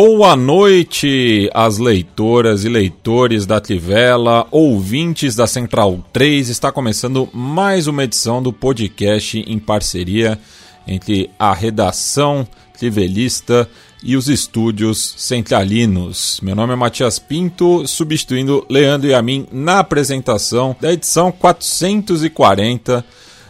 Boa noite às leitoras e leitores da Tivela, ouvintes da Central 3. Está começando mais uma edição do podcast em parceria entre a redação trivelista e os estúdios centralinos. Meu nome é Matias Pinto, substituindo Leandro e a mim na apresentação da edição 440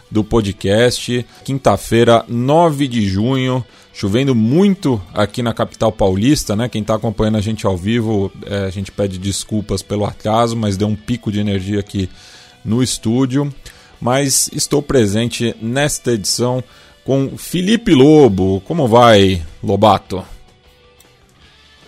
do podcast, quinta-feira, 9 de junho chovendo muito aqui na capital paulista, né? Quem está acompanhando a gente ao vivo, é, a gente pede desculpas pelo atraso, mas deu um pico de energia aqui no estúdio. Mas estou presente nesta edição com Felipe Lobo. Como vai, Lobato?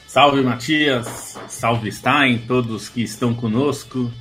Salve Matias, salve Stein, todos que estão conosco.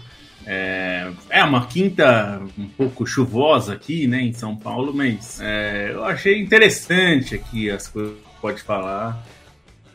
É, é, uma quinta um pouco chuvosa aqui, né, em São Paulo, mas é, eu achei interessante aqui as coisas que pode falar.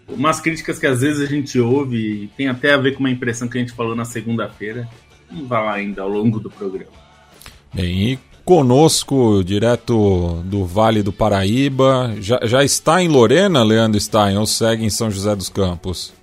Umas críticas que às vezes a gente ouve e tem até a ver com uma impressão que a gente falou na segunda-feira. Vamos falar ainda ao longo do programa. Bem, e conosco, direto do Vale do Paraíba, já, já está em Lorena, Leandro Stein, ou segue em São José dos Campos?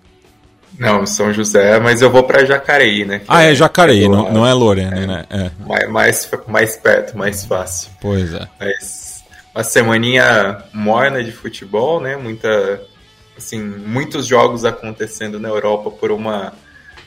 Não, São José, mas eu vou para Jacareí, né? Ah, é, é Jacareí, é não, não é Lorena, é, né? É. Mais, mais, mais perto, mais fácil. Pois é. Mas uma semaninha morna de futebol, né? Muita, assim, muitos jogos acontecendo na Europa por uma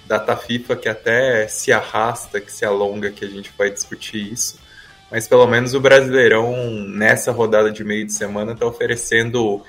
data FIFA que até se arrasta, que se alonga, que a gente vai discutir isso. Mas pelo menos o Brasileirão, nessa rodada de meio de semana, está oferecendo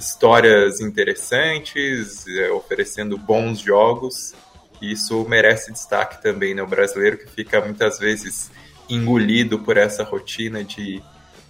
histórias interessantes, é, oferecendo bons jogos. E isso merece destaque também, né? O brasileiro que fica muitas vezes engolido por essa rotina de,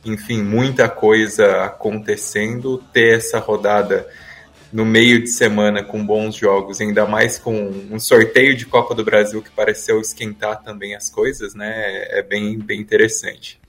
enfim, muita coisa acontecendo, ter essa rodada no meio de semana com bons jogos, ainda mais com um sorteio de Copa do Brasil que pareceu esquentar também as coisas, né? É bem, bem interessante.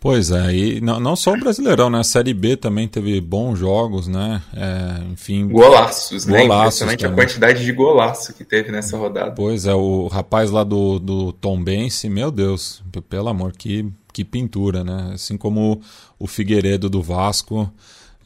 Pois é, e não, não só o Brasileirão, né? A Série B também teve bons jogos, né? É, enfim. Golaços, né? Golaços Impressionante também. a quantidade de golaço que teve nessa rodada. Pois é, o rapaz lá do, do Tom Bense, meu Deus, pelo amor, que, que pintura, né? Assim como o Figueiredo do Vasco,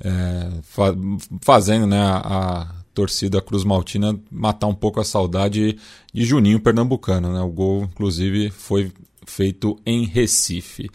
é, fa fazendo né, a, a torcida Cruz Maltina matar um pouco a saudade de Juninho Pernambucano, né? O gol, inclusive, foi feito em Recife.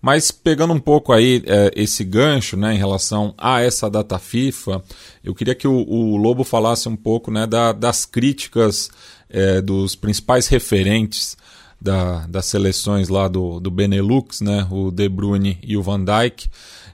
Mas pegando um pouco aí é, esse gancho né, em relação a essa data FIFA, eu queria que o, o Lobo falasse um pouco né, da, das críticas é, dos principais referentes da, das seleções lá do, do Benelux, né, o De Bruyne e o Van Dijk,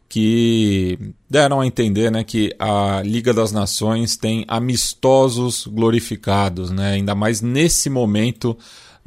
que deram a entender né, que a Liga das Nações tem amistosos glorificados, né, ainda mais nesse momento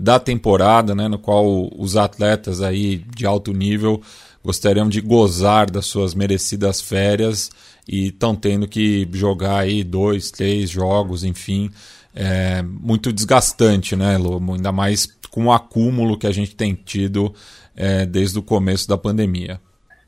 da temporada, né, no qual os atletas aí de alto nível gostariam de gozar das suas merecidas férias e estão tendo que jogar aí dois, três jogos, enfim, é muito desgastante, né, Lobo? Ainda mais com o acúmulo que a gente tem tido é, desde o começo da pandemia.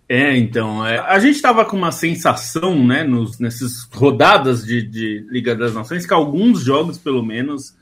É, então, é, a gente estava com uma sensação, né, nos, nessas rodadas de, de Liga das Nações, que alguns jogos, pelo menos,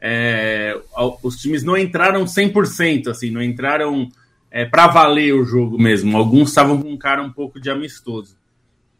é, os times não entraram 100%, assim, não entraram é, para valer o jogo mesmo. Alguns estavam com um cara um pouco de amistoso.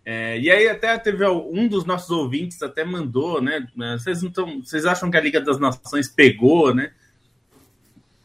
É, e aí até teve um dos nossos ouvintes até mandou, né? né vocês, não tão, vocês acham que a Liga das Nações pegou, né?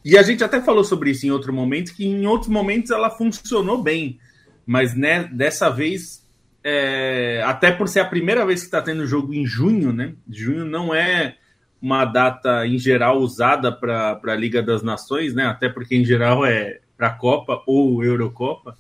E a gente até falou sobre isso em outro momento, que em outros momentos ela funcionou bem, mas né, dessa vez, é, até por ser a primeira vez que está tendo jogo em junho, né? Junho não é uma data em geral usada para a Liga das Nações, né? Até porque em geral é para a Copa ou Eurocopa.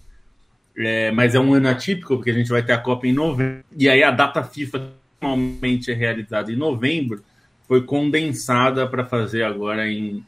É, mas é um ano atípico, porque a gente vai ter a Copa em novembro. E aí a data FIFA normalmente é realizada em novembro. foi condensada para fazer agora em,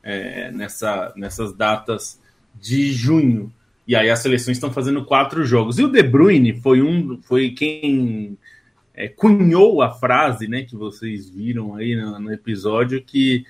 é, nessa, nessas datas de junho. E aí as seleções estão fazendo quatro jogos. E o De Bruyne foi um, foi quem é, cunhou a frase, né, que vocês viram aí no, no episódio, que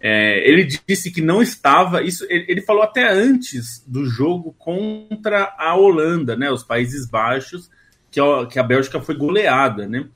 é, ele disse que não estava. Isso ele, ele, falou até antes do jogo contra a Holanda, né, os Países Baixos, que, a, que a Bélgica foi goleada, né?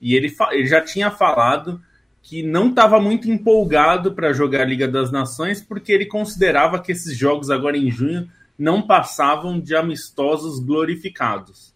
E ele, ele já tinha falado que não estava muito empolgado para jogar a Liga das Nações, porque ele considerava que esses jogos agora em junho não passavam de amistosos glorificados.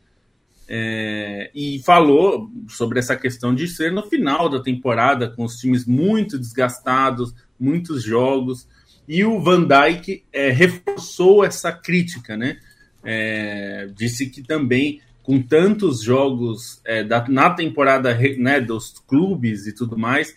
É, e falou sobre essa questão de ser no final da temporada, com os times muito desgastados, muitos jogos. E o Van Dijk é, reforçou essa crítica, né? É, disse que também com tantos jogos é, da, na temporada né, dos clubes e tudo mais,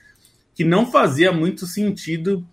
que não fazia muito sentido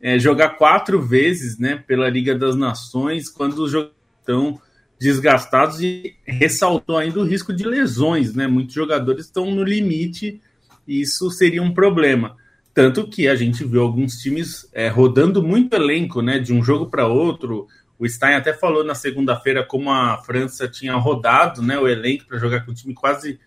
é, jogar quatro vezes né, pela Liga das Nações quando os jogadores estão desgastados e ressaltou ainda o risco de lesões. Né? Muitos jogadores estão no limite e isso seria um problema. Tanto que a gente viu alguns times é, rodando muito elenco né, de um jogo para outro o Stein até falou na segunda-feira como a França tinha rodado né, o elenco para jogar com o time quase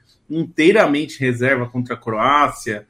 inteiramente reserva contra a Croácia.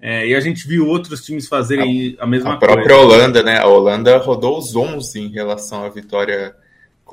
É, e a gente viu outros times fazerem a, a mesma coisa. A própria coisa. Holanda, né? A Holanda rodou os 11 em relação à vitória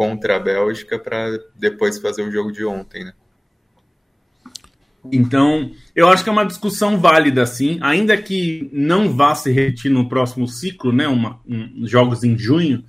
contra a Bélgica para depois fazer o jogo de ontem, né? Então, eu acho que é uma discussão válida, sim, ainda que não vá se repetir no próximo ciclo, né? Uma, um, jogos em junho,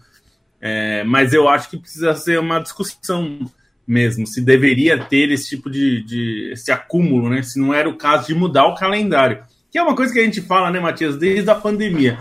é, mas eu acho que precisa ser uma discussão mesmo, se deveria ter esse tipo de, de, esse acúmulo, né? Se não era o caso de mudar o calendário. Que é uma coisa que a gente fala, né, Matias, desde a pandemia.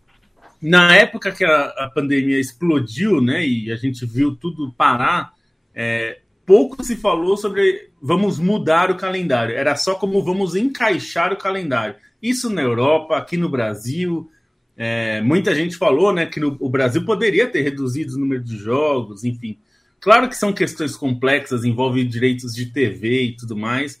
Na época que a, a pandemia explodiu, né, e a gente viu tudo parar, é, pouco se falou sobre vamos mudar o calendário. Era só como vamos encaixar o calendário. Isso na Europa, aqui no Brasil, é, muita gente falou né, que no, o Brasil poderia ter reduzido o número de jogos, enfim. Claro que são questões complexas, envolvem direitos de TV e tudo mais,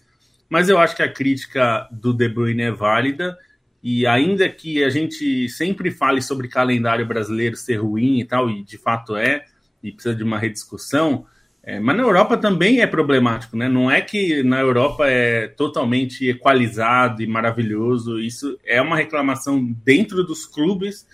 mas eu acho que a crítica do De Bruyne é válida. E ainda que a gente sempre fale sobre calendário brasileiro ser ruim e tal, e de fato é, e precisa de uma rediscussão, é, mas na Europa também é problemático, né? Não é que na Europa é totalmente equalizado e maravilhoso. Isso é uma reclamação dentro dos clubes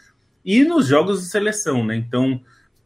e nos jogos de seleção, né? Então,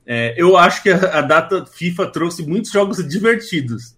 é, eu acho que a, a, data FIFA trouxe muitos jogos divertidos,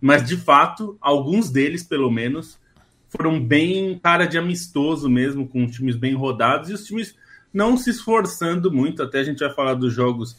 mas de fato, alguns deles, pelo menos, foram bem cara de amistoso mesmo, com times bem rodados e os times não se esforçando muito. Até a gente vai falar dos jogos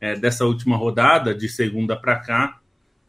é, dessa última rodada, de segunda para cá,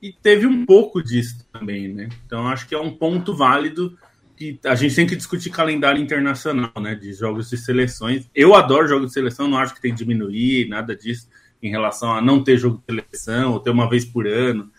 e teve um pouco disso também, né? Então acho que é um ponto válido que a gente tem que discutir calendário internacional, né? De jogos de seleções. Eu adoro jogos de seleção, não acho que tem que diminuir, nada disso, em relação a não ter jogo de seleção, ou ter uma vez por ano.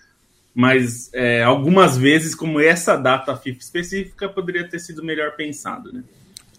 Mas é, algumas vezes, como essa data FIFA específica, poderia ter sido melhor pensado, né?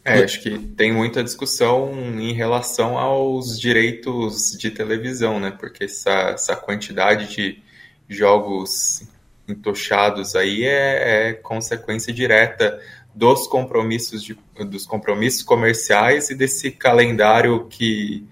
É, acho que tem muita discussão em relação aos direitos de televisão, né? Porque essa, essa quantidade de jogos entochados aí é, é consequência direta dos compromissos, de, dos compromissos comerciais e desse calendário que,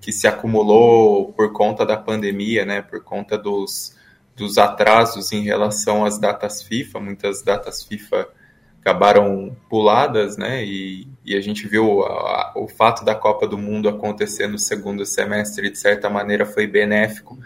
que se acumulou por conta da pandemia, né? Por conta dos, dos atrasos em relação às datas FIFA, muitas datas FIFA acabaram puladas, né? E, e a gente viu a, o fato da Copa do Mundo acontecer no segundo semestre, de certa maneira, foi benéfico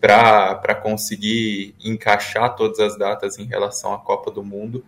para conseguir encaixar todas as datas em relação à Copa do Mundo.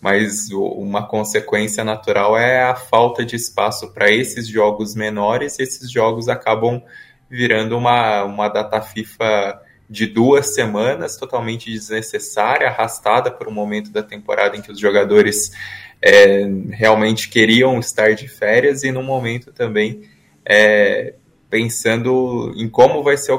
Mas uma consequência natural é a falta de espaço para esses jogos menores, esses jogos acabam virando uma, uma data FIFA de duas semanas, totalmente desnecessária, arrastada por um momento da temporada em que os jogadores é, realmente queriam estar de férias e no momento também é, pensando em como vai ser o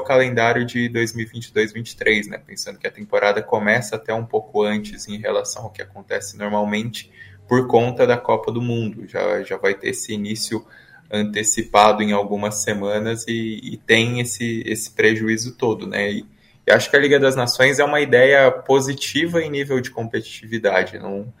calendário de 2022-23, né? Pensando que a temporada começa até um pouco antes em relação ao que acontece normalmente por conta da Copa do Mundo. Já, já vai ter esse início antecipado em algumas semanas e, e tem esse, esse prejuízo todo, né? E, eu acho que a Liga das Nações é uma ideia positiva em nível de competitividade. Não,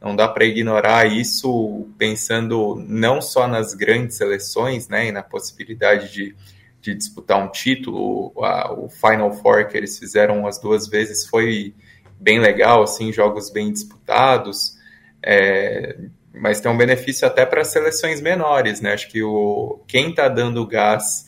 não dá para ignorar isso pensando não só nas grandes seleções, né, e na possibilidade de, de disputar um título. A, o Final Four que eles fizeram as duas vezes foi bem legal, assim, jogos bem disputados. É, mas tem um benefício até para seleções menores, né? Acho que o, quem está dando gás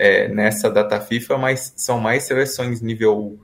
é, nessa data FIFA mas são mais seleções nível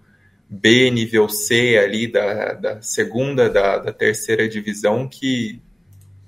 B, nível C ali da, da segunda, da, da terceira divisão que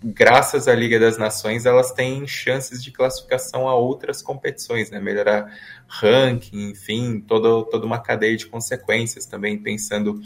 graças à Liga das Nações elas têm chances de classificação a outras competições, né? Melhorar ranking, enfim, toda, toda uma cadeia de consequências também pensando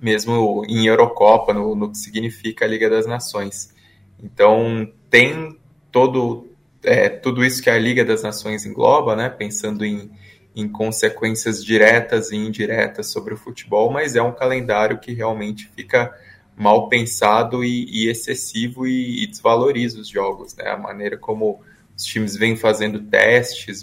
mesmo em Eurocopa, no, no que significa a Liga das Nações. Então, tem todo é, tudo isso que a Liga das Nações engloba, né, pensando em, em consequências diretas e indiretas sobre o futebol, mas é um calendário que realmente fica mal pensado e, e excessivo e, e, desvaloriza os jogos, né? A maneira como os times vêm fazendo testes,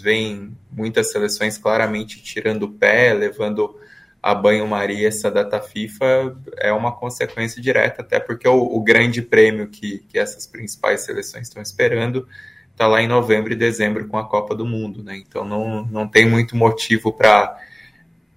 vêm muitas seleções claramente tirando o pé, levando a banho-maria essa data FIFA é uma consequência direta, até porque o, o grande prêmio que, que essas principais seleções estão esperando está lá em novembro e dezembro com a Copa do Mundo, né? Então não, não tem muito motivo para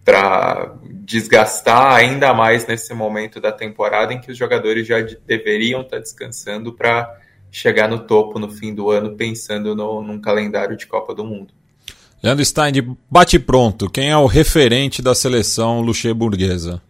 para desgastar ainda mais nesse momento da temporada em que os jogadores já deveriam estar tá descansando para chegar no topo no fim do ano pensando no, num calendário de Copa do Mundo. Leandro Stein, de bate pronto, quem é o referente da seleção luxemburguesa?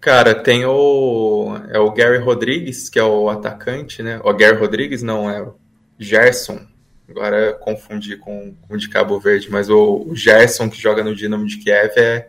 Cara, tem o é o Gary Rodrigues, que é o atacante, né? O Gary Rodrigues não é o Gerson. Agora confundi com, o de Cabo Verde, mas o, o Gerson que joga no Dinamo de Kiev é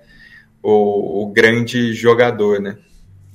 o, o grande jogador, né?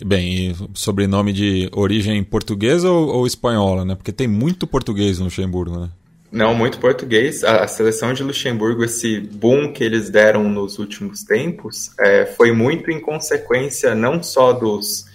Bem, e sobrenome de origem portuguesa ou, ou, espanhola, né? Porque tem muito português no Luxemburgo, né? Não, muito português. A, a, seleção de Luxemburgo, esse boom que eles deram nos últimos tempos, é, foi muito em consequência não só dos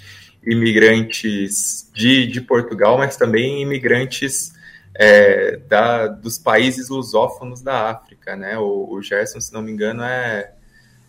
imigrantes de, de Portugal, mas também imigrantes é, da, dos países lusófonos da África, né? O, o Gerson, se não me engano, é,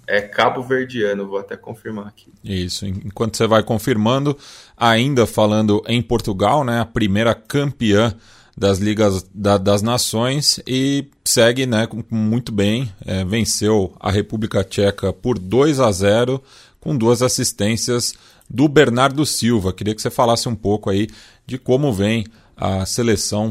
é cabo-verdiano, vou até confirmar aqui. Isso, enquanto você vai confirmando, ainda falando em Portugal, né? A primeira campeã das Ligas da, das Nações e segue né, muito bem. É, venceu a República Tcheca por 2 a 0 com duas assistências do Bernardo Silva. Queria que você falasse um pouco aí de como vem a seleção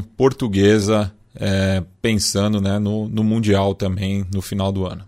portuguesa é, pensando né, no, no Mundial também no final do ano.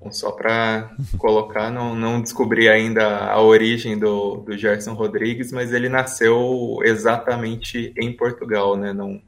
Bom, só para colocar, não, não descobri ainda a origem do, do Gerson Rodrigues, mas ele nasceu exatamente em Portugal, né? Não,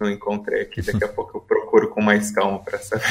não encontrei aqui, daqui a pouco eu procuro com mais calma para saber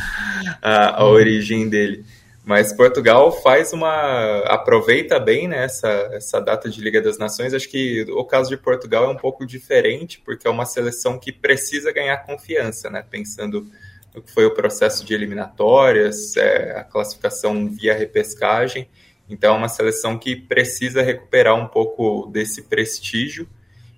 a, a, origem dele. Mas Portugal faz uma. aproveita bem né, essa, essa data de Liga das Nações. Acho que o caso de Portugal é um pouco diferente, porque é uma seleção que precisa ganhar confiança, né? Pensando no que foi o processo de eliminatórias, é, a classificação via repescagem. Então, é uma seleção que precisa recuperar um pouco desse prestígio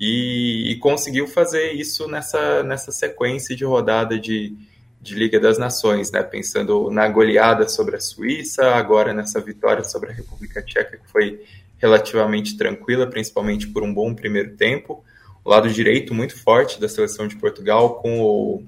e, e conseguiu fazer isso nessa, nessa sequência de rodada de, de Liga das Nações, né? pensando na goleada sobre a Suíça, agora nessa vitória sobre a República Tcheca, que foi relativamente tranquila, principalmente por um bom primeiro tempo. O lado direito muito forte da seleção de Portugal, com o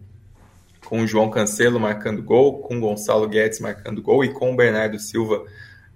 com o João Cancelo marcando gol, com o Gonçalo Guedes marcando gol e com o Bernardo Silva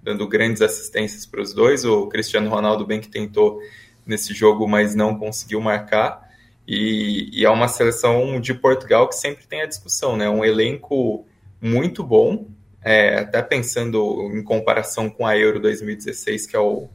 dando grandes assistências para os dois. O Cristiano Ronaldo bem que tentou nesse jogo, mas não conseguiu marcar. E, e, é uma seleção de Portugal que sempre tem a discussão, né? Um elenco muito bom, é, até pensando em comparação com a Euro 2016, que é o,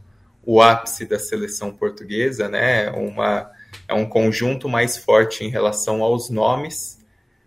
o ápice da seleção portuguesa, né? Uma, é um conjunto mais forte em relação aos nomes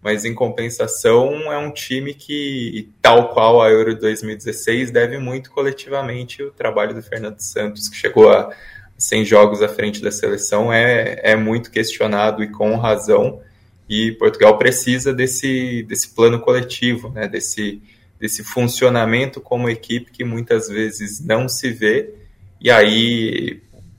mas em compensação é um time que, tal qual a Euro 2016, deve muito coletivamente o trabalho do Fernando Santos, que chegou a 100 jogos à frente da seleção, é, é muito questionado e com razão, e Portugal precisa desse, desse plano coletivo, né, desse, desse funcionamento como equipe que muitas vezes não se vê, e aí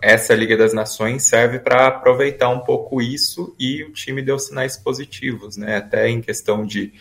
essa Liga das Nações serve para aproveitar um pouco isso e o time deu sinais positivos, né? Até em questão de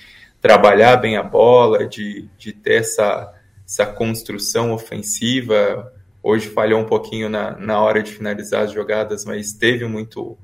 trabalhar bem a bola, de, de ter essa, essa construção ofensiva. Hoje falhou um pouquinho na, na hora de finalizar as jogadas, mas teve muito,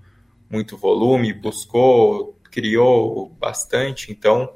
muito volume, buscou, criou bastante. Então,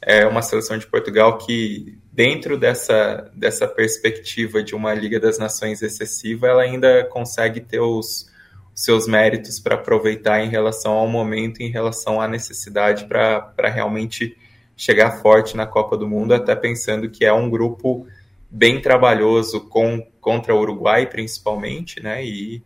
é uma seleção de Portugal que, dentro dessa, dessa perspectiva de uma Liga das Nações excessiva, ela ainda consegue ter os seus méritos para aproveitar em relação ao momento, em relação à necessidade para realmente chegar forte na Copa do Mundo, até pensando que é um grupo bem trabalhoso com, contra o Uruguai, principalmente, né? E,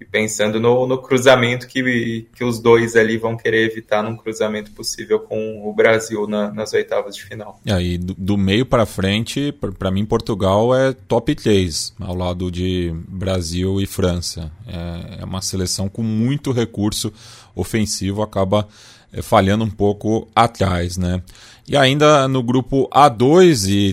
e pensando no, no, cruzamento que, que os dois ali vão querer evitar num cruzamento possível com o Brasil na, nas oitavas de final. E aí, do, do meio para frente, para mim, Portugal é top 3, ao lado de Brasil e França. É, é uma seleção com muito recurso ofensivo, acaba é, falhando um pouco atrás, né? E ainda no grupo A2 e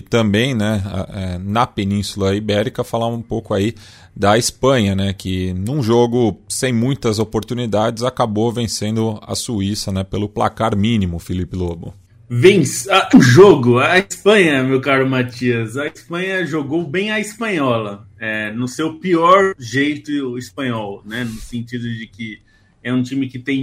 também né, é, na Península Ibérica, falar um pouco aí da Espanha, né, que num jogo sem muitas oportunidades acabou vencendo a Suíça né, pelo placar mínimo, Felipe Lobo. Vence ah, o jogo, a Espanha, meu caro Matias, a Espanha jogou bem a espanhola, é, no seu pior jeito espanhol, né, no sentido de que é um time que tem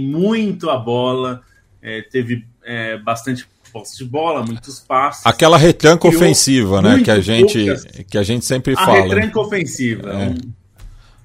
muito a bola, é, teve é, bastante posse de bola, muitos passes. Aquela retranca ofensiva, né? Que a, gente, poucas... que a gente sempre a fala. A retranca ofensiva, é.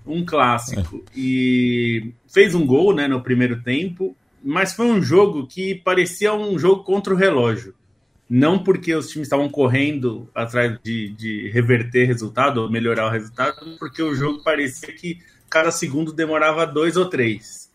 um, um clássico. É. E fez um gol né, no primeiro tempo, mas foi um jogo que parecia um jogo contra o relógio. Não porque os times estavam correndo atrás de, de reverter resultado ou melhorar o resultado, porque o jogo parecia que cada segundo demorava dois ou três.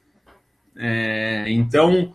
É, então,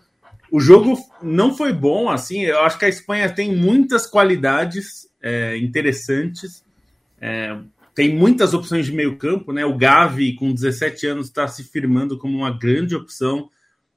o jogo não foi bom, assim. Eu acho que a Espanha tem muitas qualidades é, interessantes. É, tem muitas opções de meio campo, né? O Gavi, com 17 anos, está se firmando como uma grande opção.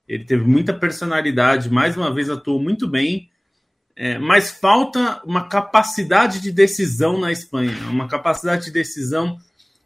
Ele teve muita personalidade, mais uma vez atuou muito bem. É, mas falta uma capacidade de decisão na Espanha, uma capacidade de decisão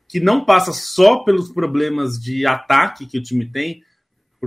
que não passa só pelos problemas de ataque que o time tem,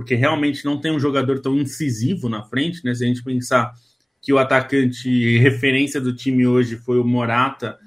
porque realmente não tem um jogador tão incisivo na frente, né? Se a gente pensar que o atacante referência do time hoje foi o Morata,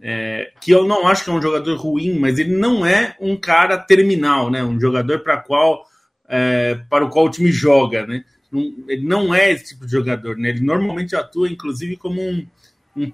é, que eu não acho que é um jogador ruim, mas ele não é um cara terminal, né? Um jogador para qual é, para o qual o time joga, né? Não, ele não é esse tipo de jogador, né? Ele normalmente atua, inclusive, como um, um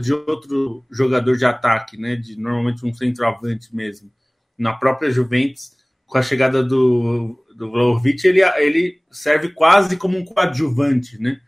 de outro jogador de ataque, né? De normalmente um centroavante mesmo. Na própria Juventus, com a chegada do do Vlahovic, ele, ele serve quase como um coadjuvante, né?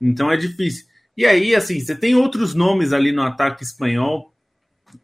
Então é difícil. E aí, assim, você tem outros nomes ali no ataque espanhol,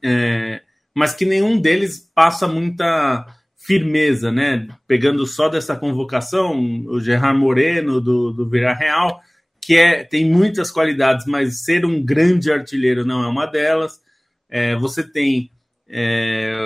é, mas que nenhum deles passa muita firmeza, né? Pegando só dessa convocação, o Gerard Moreno do, do Villarreal, que é, tem muitas qualidades, mas ser um grande artilheiro não é uma delas. É, você tem é,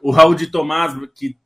o Raul de Tomás, que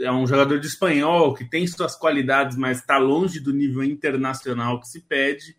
é um jogador de espanhol que tem suas qualidades, mas está longe do nível internacional que se pede.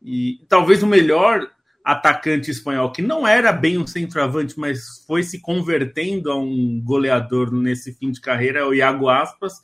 E talvez o melhor atacante espanhol, que não era bem um centroavante, mas foi se convertendo a um goleador nesse fim de carreira, é o Iago Aspas,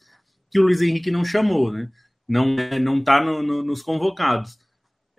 que o Luiz Henrique não chamou, né? Não é, está no, no, nos convocados.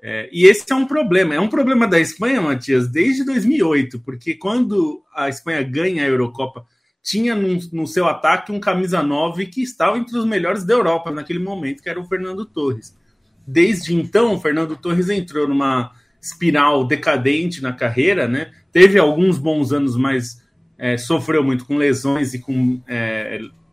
É, e esse é um problema. É um problema da Espanha, Matias, desde 2008, porque quando a Espanha ganha a Eurocopa tinha no, no, seu ataque um camisa 9 que estava entre os melhores da Europa naquele momento, que era o Fernando Torres. Desde então, o Fernando Torres entrou numa espiral decadente na carreira, né? Teve alguns bons anos, mas é, sofreu muito com lesões e com é,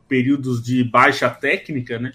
períodos de baixa técnica, né?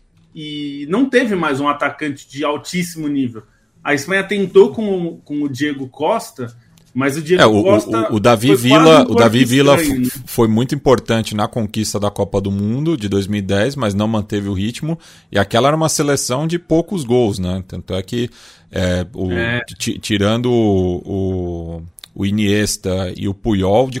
E não teve mais um atacante de altíssimo nível. A Espanha tentou com, com o Diego Costa, mas o Diego é, o, Costa. O, o Davi Villa, um o Davi Villa né? foi muito importante na conquista da Copa do Mundo de 2010, mas não manteve o ritmo. E aquela era uma seleção de poucos gols, né? Tanto é que, é, o, é. tirando o, o, o, Iniesta e o Puyol, de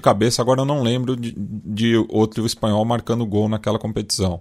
cabeça agora eu não lembro de, de outro espanhol marcando gol naquela competição.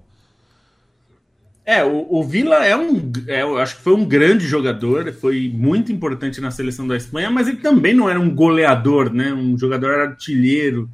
É, o, o Vila é um. É, eu acho que foi um grande jogador, foi muito importante na seleção da Espanha, mas ele também não era um goleador, né? Um jogador artilheiro.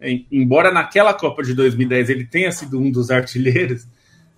É, embora naquela Copa de 2010 ele tenha sido um dos artilheiros,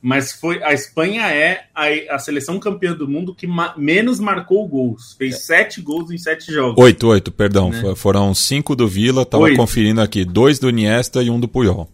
mas foi a Espanha é a, a seleção campeã do mundo que ma menos marcou gols. Fez é. sete gols em sete jogos. Oito, oito, perdão. Né? Foram cinco do Vila, tava oito. conferindo aqui. Dois do Iniesta e um do Puyol.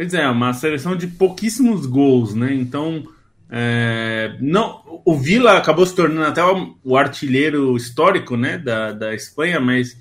Pois é, uma seleção de pouquíssimos gols, né? Então, é, não, o Vila acabou se tornando até o, artilheiro histórico, né, da, da Espanha, mas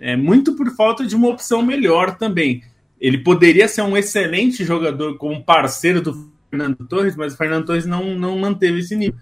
é muito por falta de uma opção melhor também. Ele poderia ser um excelente jogador como parceiro do Fernando Torres, mas o Fernando Torres não, não manteve esse nível.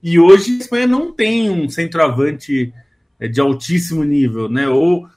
E hoje a Espanha não tem um centroavante é, de altíssimo nível, né? Ou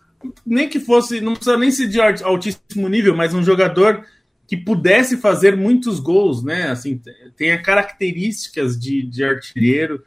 nem que fosse, não precisa nem ser de altíssimo nível, mas um jogador que pudesse fazer muitos gols, né? Assim, tem características de, de artilheiro.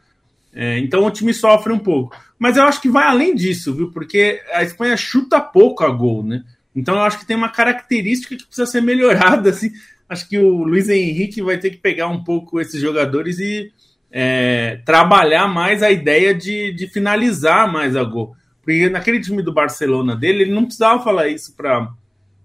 É, então o time sofre um pouco. Mas eu acho que vai além disso, viu? Porque a Espanha chuta pouco a gol, né? Então eu acho que tem uma característica que precisa ser melhorada. Assim. Acho que o Luiz Henrique vai ter que pegar um pouco esses jogadores e é, trabalhar mais a ideia de, de finalizar mais a gol. Porque naquele time do Barcelona dele, ele não precisava falar isso para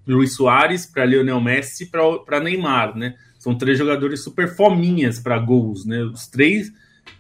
Luiz Soares, para Lionel Messi, para Neymar, né? São três jogadores super fominhas para gols, né? Os três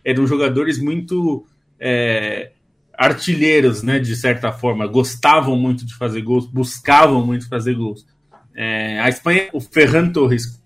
eram jogadores muito é, artilheiros, né, de certa forma, gostavam muito de fazer gols, buscavam muito fazer gols. É, a Espanha, o Ferran Torres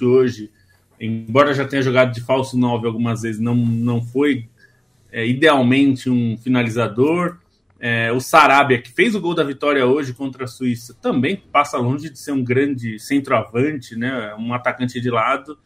hoje, embora já tenha jogado de falso 9 algumas vezes, não, não foi é, idealmente um finalizador. É, o Sarabia, que fez o gol da vitória hoje contra a Suíça, também passa longe de ser um grande centroavante, né, um atacante de lado.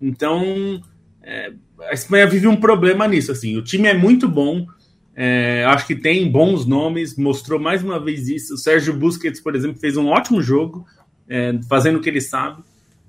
Então, é, a Espanha vive um problema nisso. Assim, o time é muito bom, é, acho que tem bons nomes, mostrou mais uma vez isso. O Sérgio Busquets, por exemplo, fez um ótimo jogo, é, fazendo o que ele sabe,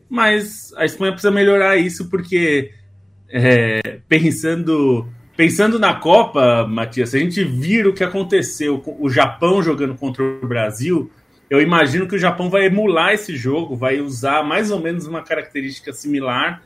mas a Espanha precisa melhorar isso porque é, pensando pensando na Copa, Matias, se a gente vir o que aconteceu com o Japão jogando contra o Brasil, eu imagino que o Japão vai emular esse jogo, vai usar mais ou menos uma característica similar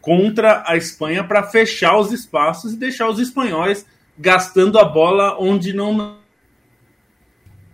contra a Espanha para fechar os espaços e deixar os espanhóis gastando a bola onde não.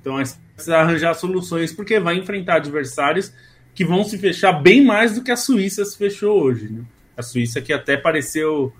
Então precisa arranjar soluções, porque vai enfrentar adversários que vão se fechar bem mais do que a Suíça se fechou hoje. Né? A Suíça que até pareceu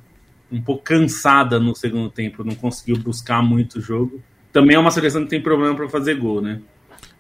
um pouco cansada no segundo tempo, não conseguiu buscar muito o jogo. Também é uma seleção que tem problema para fazer gol, né?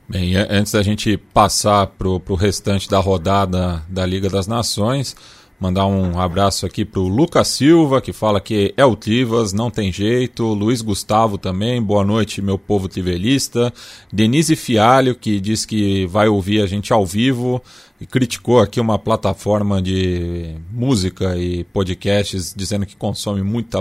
Bem, antes da gente passar para o restante da rodada da Liga das Nações, Mandar um abraço aqui pro Lucas Silva, que fala que é o Tivas, não tem jeito. Luiz Gustavo também, boa noite, meu povo tivelista. Denise Fialho, que diz que vai ouvir a gente ao vivo e criticou aqui uma plataforma de música e podcasts, dizendo que consome muita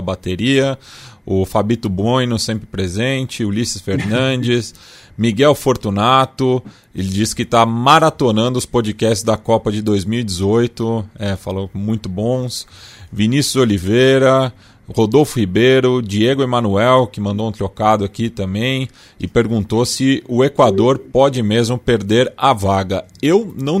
bateria. O Fabito Bueno, sempre presente. Ulisses Fernandes. Miguel Fortunato, ele disse que está maratonando os podcasts da Copa de 2018, é, falou muito bons. Vinícius Oliveira, Rodolfo Ribeiro, Diego Emanuel, que mandou um trocado aqui também, e perguntou se o Equador pode mesmo perder a vaga. Eu não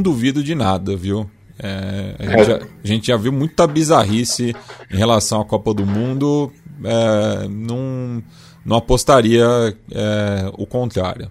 duvido de nada, viu? É, a, gente já, a, gente já, viu muita bizarrice em relação à Copa do Mundo. É, não não apostaria é, o contrário.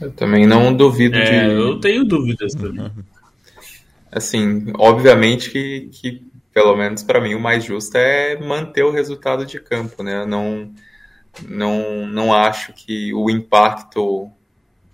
Eu também não duvido é, de. Eu tenho dúvidas também. Assim, obviamente que, que pelo menos para mim, o mais justo é manter o resultado de campo, né? não, não, não acho que o impacto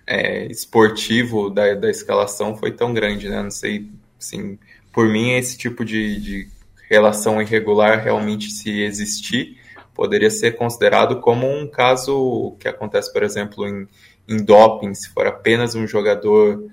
é, esportivo da, da escalação foi tão grande, né? Não sei, assim, por mim, esse tipo de, de relação irregular realmente se existir, poderia ser considerado como um caso que acontece, por exemplo, em, em doping, se for apenas um jogador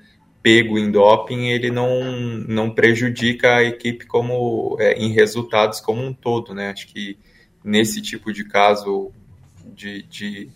pego em doping, ele não, não prejudica a equipe como é, em resultados como um todo, né? Acho que nesse tipo de caso de, de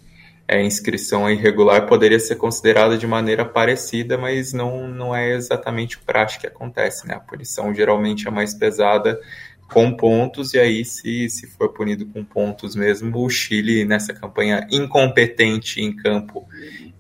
é, inscrição irregular poderia ser considerada de maneira parecida, mas não, não é exatamente o prático que acontece, né? A punição geralmente é mais pesada com pontos, e aí, se, se for punido com pontos mesmo, o Chile, nessa campanha incompetente em campo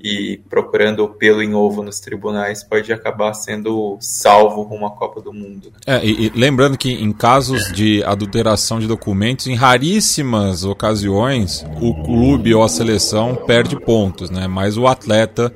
e procurando pelo em ovo nos tribunais, pode acabar sendo salvo rumo à Copa do Mundo. É, e, e lembrando que em casos de adulteração de documentos, em raríssimas ocasiões, o clube ou a seleção perde pontos, né? mas o atleta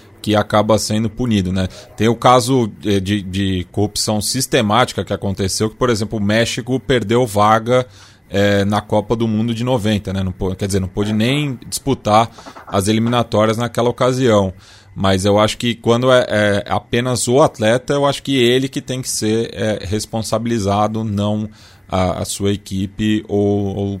que acaba sendo punido, né? Tem o caso de, de corrupção sistemática que aconteceu, que, por exemplo, o México perdeu vaga é, na Copa do Mundo de 90, né? Não, quer dizer, não pôde nem disputar as eliminatórias naquela ocasião. Mas eu acho que quando é, é apenas o atleta, eu acho que ele que tem que ser é, responsabilizado, não a, a sua equipe ou, ou,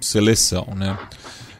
seleção, né?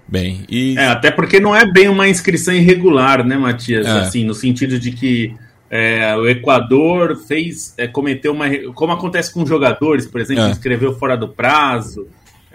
Bem, e... É, até porque não é bem uma inscrição irregular, né, Matias? É. Assim, no sentido de que é, o Equador fez, é, cometeu uma... Como acontece com jogadores, por exemplo, é. escreveu fora do prazo,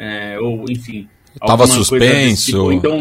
é, ou enfim. Estava suspenso. Tipo. Então,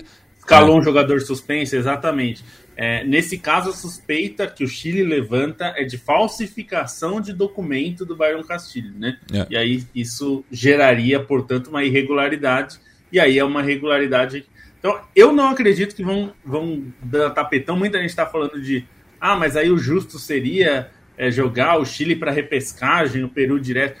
escalou é. um jogador suspenso, exatamente. É, nesse caso, a suspeita que o Chile levanta é de falsificação de documento do Byron Castilho, né? É. E aí isso geraria, portanto, uma irregularidade. E aí é uma regularidade. Então, eu não acredito que vão, vão dar tapetão. Muita gente está falando de. Ah, mas aí o justo seria é, jogar o Chile para repescagem, o Peru direto.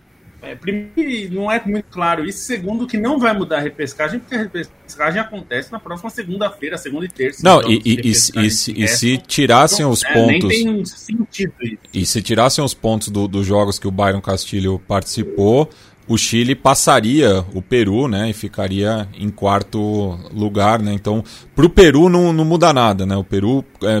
É, primeiro, não é muito claro isso. Segundo, que não vai mudar a repescagem, porque a repescagem acontece na próxima segunda-feira, segunda e terça. Não, então, e, e, e, se, e, se tirassem então, os é, pontos. Nem tem sentido isso. E se tirassem os pontos do, dos jogos que o Byron Castilho participou, o Chile passaria o Peru, né, e ficaria em quarto lugar, né? Então, para o Peru não, não muda nada, né? O Peru é,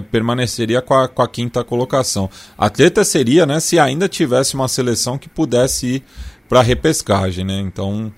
permaneceria com a, com a quinta colocação. A treta seria, né, se ainda tivesse uma seleção que pudesse ir para repescagem, né? Então,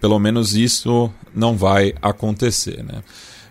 pelo menos isso não vai acontecer, né?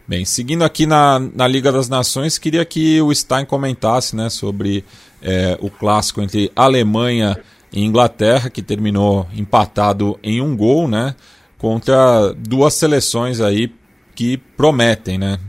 Bem, seguindo aqui na, na Liga das Nações, queria que o Stein comentasse, né, sobre é, o clássico entre Alemanha e em Inglaterra, que terminou empatado em um gol, né? Contra duas seleções aí que prometem, né?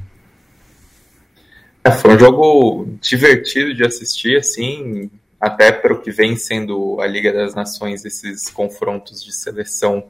É, foi um jogo divertido de assistir, assim, até para o que vem sendo a Liga das Nações, esses confrontos de seleção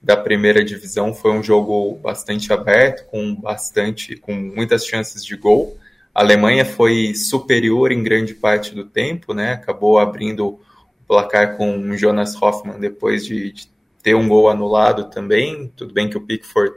da primeira divisão. Foi um jogo bastante aberto, com bastante, com muitas chances de gol. A Alemanha foi superior em grande parte do tempo, né? Acabou abrindo placar com o Jonas Hoffman depois de, de, ter um gol anulado também. Tudo bem que o Pickford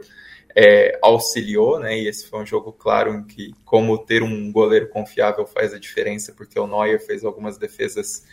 é, auxiliou, né? E esse foi um jogo claro em que como ter um goleiro confiável faz a diferença, porque o Neuer fez algumas defesas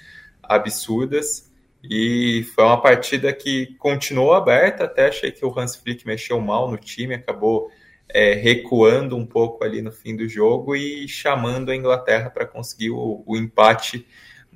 absurdas. E foi uma partida que continuou aberta, até achei que o Hans Flick mexeu mal no time, acabou é, recuando um pouco ali no fim do jogo e chamando a Inglaterra para conseguir o, o empate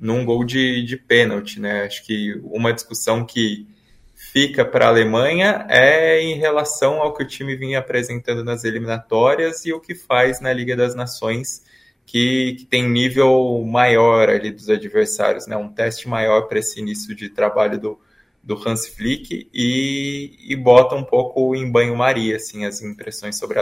num gol de, de pênalti, né? Acho que uma discussão que fica para a Alemanha é em relação ao que o time vinha apresentando nas eliminatórias e o que faz na Liga das Nações, que, que tem nível maior ali dos adversários, né? Um teste maior para esse início de trabalho do, do Hans Flick e, e bota um pouco em banho-maria, assim, as impressões sobre a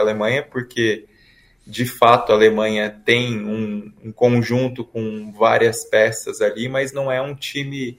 Alemanha, porque de fato a Alemanha tem um, um, conjunto com várias peças ali, mas não é um time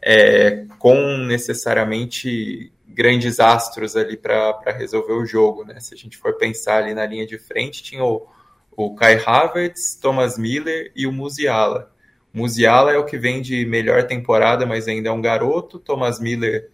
é, com necessariamente grandes astros ali para resolver o jogo. Né? Se a gente for pensar ali na linha de frente, tinha o, o Kai Havertz, Thomas Miller e o Musiala. Musiala é o que vem de melhor temporada, mas ainda é um garoto. Thomas Miller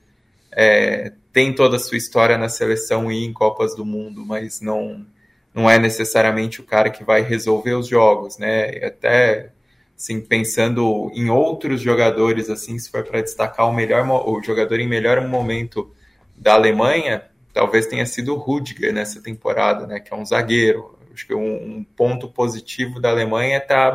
é, tem toda a sua história na seleção e em Copas do Mundo, mas não não é necessariamente o cara que vai resolver os jogos, né? Até assim, pensando em outros jogadores, assim, se for para destacar o melhor o jogador em melhor momento da Alemanha, talvez tenha sido o Rudiger nessa temporada, né? Que é um zagueiro. Acho que um, um ponto positivo da Alemanha está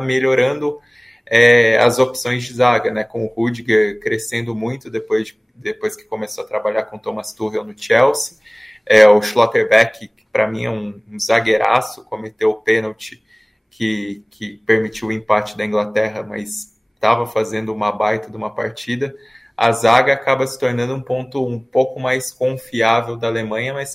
melhorando é, as opções de zaga, né? Com o Rudiger crescendo muito depois, de, depois que começou a trabalhar com Thomas Tuchel no Chelsea. É, o Schlotterbeck para mim é um, um zagueiraço, cometeu o pênalti que, que permitiu o empate da Inglaterra, mas estava fazendo uma baita de uma partida. A zaga acaba se tornando um ponto um pouco mais confiável da Alemanha, mas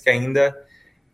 que ainda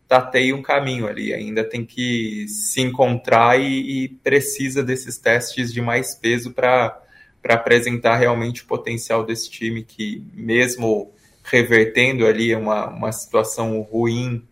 tateia um caminho ali, ainda tem que se encontrar e, e precisa desses testes de mais peso para apresentar realmente o potencial desse time que, mesmo revertendo ali uma, uma situação ruim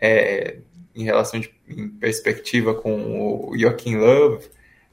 é, em relação de, em perspectiva com o Joaquim Love,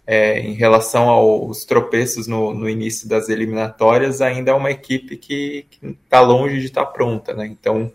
é, em relação aos tropeços no, no, início das eliminatórias, ainda é uma equipe que está longe de estar tá pronta. Né? Então,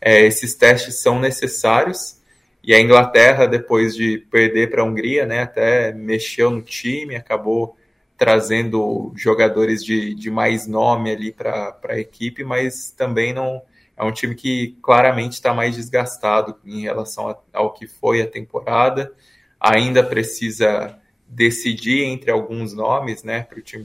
é, esses testes são necessários E a Inglaterra, depois de perder para a Hungria, né, até mexeu no time, acabou trazendo jogadores de, de mais nome ali para a equipe, mas também não é um time que claramente está mais desgastado em relação ao que foi a temporada. Ainda precisa decidir entre alguns nomes né, para o time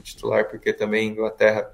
titular, porque também a Inglaterra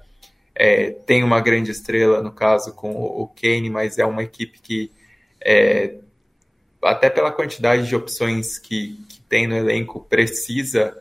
é, tem uma grande estrela, no caso, com o Kane, mas é uma equipe que, é, até pela quantidade de opções que, que tem no elenco, precisa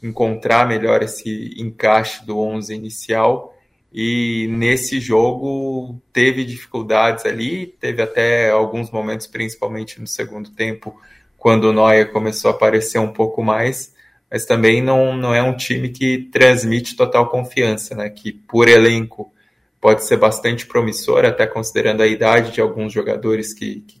encontrar melhor esse encaixe do 11 inicial. E nesse jogo teve dificuldades ali, teve até alguns momentos, principalmente no segundo tempo, quando o Neuer começou a aparecer um pouco mais, mas também não, não é um time que transmite total confiança, né? Que por elenco pode ser bastante promissor, até considerando a idade de alguns jogadores que, que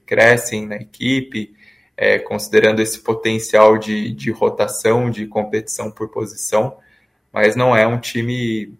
crescem na equipe, é, considerando esse potencial de, de rotação, de competição por posição, mas não é um time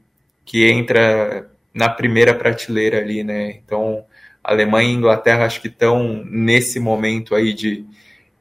que entra na primeira prateleira ali, né? Então, Alemanha e Inglaterra acho que estão nesse momento aí de,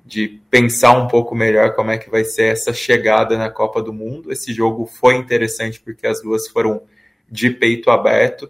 de pensar um pouco melhor como é que vai ser essa chegada na Copa do Mundo. Esse jogo foi interessante porque as duas foram de peito aberto,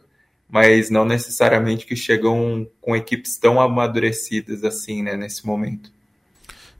mas não necessariamente que chegam com equipes tão amadurecidas assim, né, nesse momento.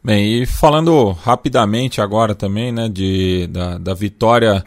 Bem, e falando rapidamente agora também, né, de, da, da vitória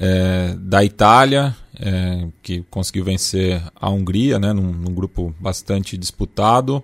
é, da Itália, é, que conseguiu vencer a Hungria, né, num, num grupo bastante disputado,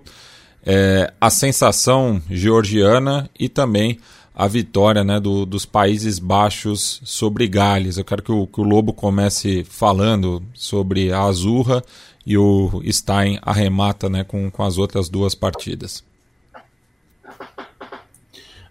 é, a sensação georgiana e também a vitória né, do, dos Países Baixos sobre Gales. Eu quero que o, que o Lobo comece falando sobre a Azurra e o Stein arremata né, com, com as outras duas partidas.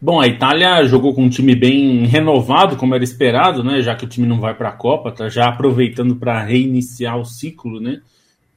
Bom, a Itália jogou com um time bem renovado, como era esperado, né? Já que o time não vai para a Copa, tá já aproveitando para reiniciar o ciclo, né?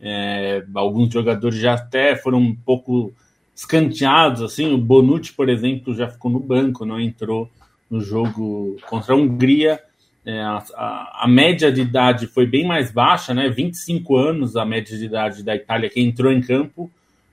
É, alguns jogadores já até foram um pouco escanteados, assim. O Bonucci, por exemplo, já ficou no banco, não entrou no jogo contra a Hungria. É, a, a, a, média de idade foi bem mais baixa, né? 25 anos a média de idade da Itália que entrou em campo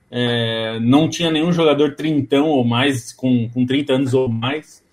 é, não tinha nenhum jogador trintão ou mais, com, com 30 anos ou mais,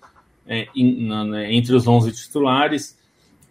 é, in, na, né, entre os 11 titulares.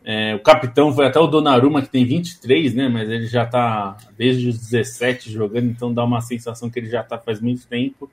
É, o capitão foi até o Donnarumma, que tem 23, né? Mas ele já está desde os 17 jogando, então dá uma sensação que ele já está faz muito tempo.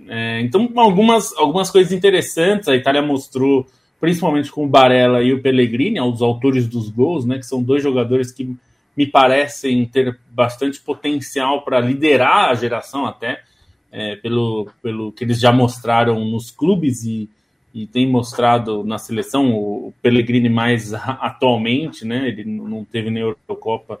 É, então, algumas, algumas coisas interessantes. A Itália mostrou, principalmente com o Barella e o Pellegrini, os autores dos gols, né? Que são dois jogadores que me parecem ter bastante potencial para liderar a geração até, é, pelo, pelo que eles já mostraram nos clubes e, e tem mostrado na seleção, o, o Pellegrini mais atualmente, né, ele não teve nem Eurocopa,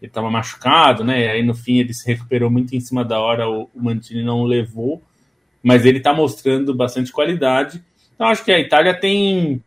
ele estava machucado, né, aí no fim ele se recuperou muito em cima da hora, o, o Mantini não levou, mas ele está mostrando bastante qualidade, então acho que a Itália tem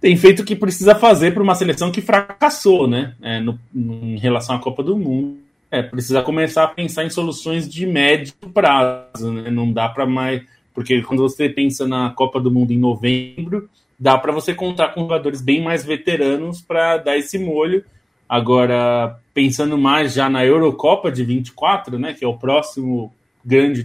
tem feito o que precisa fazer para uma seleção que fracassou, né? É, no, em relação à Copa do Mundo. É, precisa começar a pensar em soluções de médio prazo, né? Não dá para mais. Porque quando você pensa na Copa do Mundo em novembro, dá para você contar com jogadores bem mais veteranos para dar esse molho. Agora, pensando mais já na Eurocopa de 24, né? Que é o próximo grande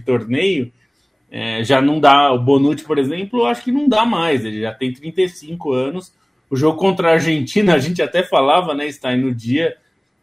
torneio é, já não dá. O Bonucci, por exemplo, acho que não dá mais. Ele já tem 35 anos. O jogo contra a Argentina, a gente até falava, né, Stein, no dia,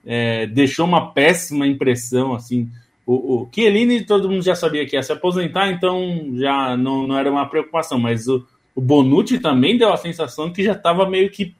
é, deixou uma péssima impressão, assim. O, o Chiellini, todo mundo já sabia que ia se aposentar, então já não, não era uma preocupação, mas o, o Bonucci também deu a sensação que já estava meio que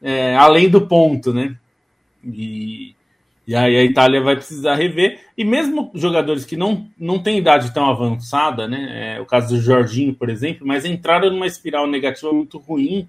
é, além do ponto, né? E, e aí a Itália vai precisar rever. E mesmo jogadores que não, não têm idade tão avançada, né? É, o caso do Jorginho, por exemplo, mas entraram numa espiral negativa muito ruim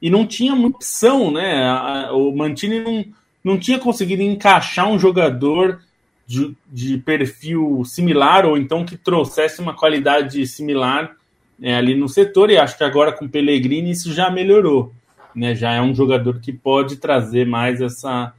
e não tinha muita opção, né? O Mantini não, não tinha conseguido encaixar um jogador de, de perfil similar ou então que trouxesse uma qualidade similar é, ali no setor. E acho que agora com o Pellegrini isso já melhorou. Né? Já é um jogador que pode trazer mais essa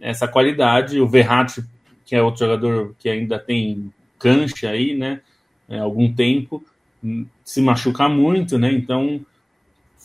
essa qualidade. O Verratti, que é outro jogador que ainda tem cancha aí, né? É, algum tempo, hum, se machuca muito, né? Então,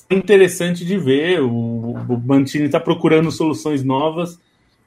é interessante de ver. O, o Mantini está procurando soluções novas.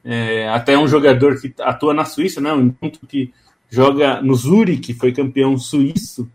É, até um jogador que atua na Suíça, né? Um ponto que joga no Zurich, que foi campeão suíço,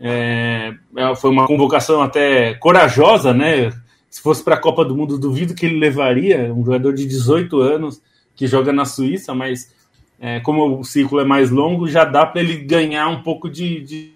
É, é foi uma convocação até corajosa, né? Se fosse para a Copa do Mundo, duvido que ele levaria um jogador de 18 anos que joga na Suíça, mas é, como o ciclo é mais longo, já dá para ele ganhar um pouco de, de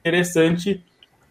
interessante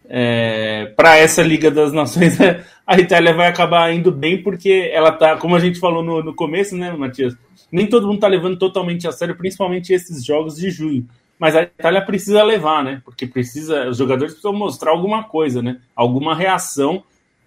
é, para essa Liga das Nações. A Itália vai acabar indo bem porque ela tá, como a gente falou no, no começo, né, Matias? Nem todo mundo tá levando totalmente a sério, principalmente esses jogos de junho. Mas a Itália precisa levar, né? Porque precisa, os jogadores precisam mostrar alguma coisa, né? Alguma reação,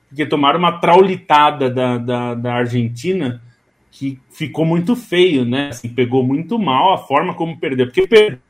porque tomaram uma traulitada da, da, da Argentina que ficou muito feio, né? Assim, pegou muito mal a forma como perdeu. Porque perder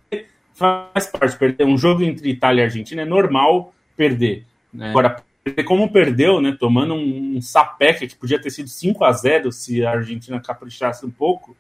faz parte. Perder um jogo entre Itália e Argentina é normal perder. Né? Agora, como perdeu, né? Tomando um, um sapeca que podia ter sido 5 a 0 se a Argentina caprichasse um pouco.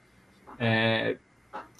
É,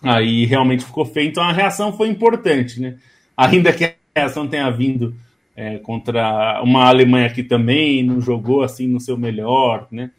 aí realmente ficou feio. Então a reação foi importante, né? Ainda que a reação tenha vindo é, contra uma Alemanha que também não jogou assim no seu melhor, né?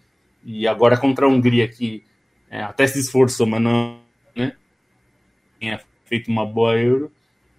E agora contra a Hungria, que é, até se esforçou, mas não né, tinha feito uma boa Euro.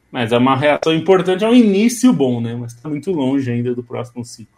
Mas é uma reação importante, é um início bom, né? Mas está muito longe ainda do próximo ciclo.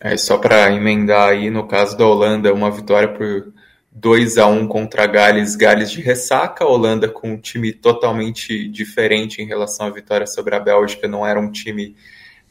É, só para emendar aí, no caso da Holanda, uma vitória por 2 a 1 contra Gales, Gales de ressaca, Holanda com um time totalmente diferente em relação à vitória sobre a Bélgica, não era um time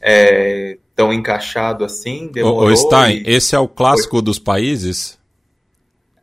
é, tão encaixado assim. Demorou ô, Stein, e... esse é o clássico Foi... dos países?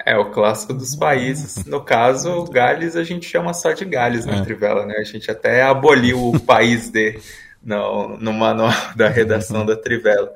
É, o clássico dos países. No caso, Gales a gente chama só de Gales na é. Trivela, né? A gente até aboliu o país de no, no manual da redação da Trivela.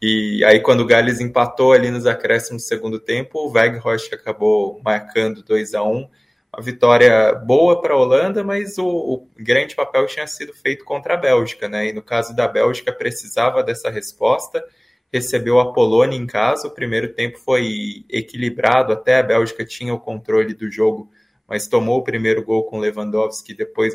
E aí, quando o Gales empatou ali nos acréscimos do segundo tempo, o Weghorst acabou marcando 2 a 1 uma vitória boa para a Holanda, mas o, o, grande papel tinha sido feito contra a Bélgica, né? E no caso da Bélgica precisava dessa resposta, recebeu a Polônia em casa. O primeiro tempo foi equilibrado, até a Bélgica tinha o controle do jogo, mas tomou o primeiro gol com Lewandowski, depois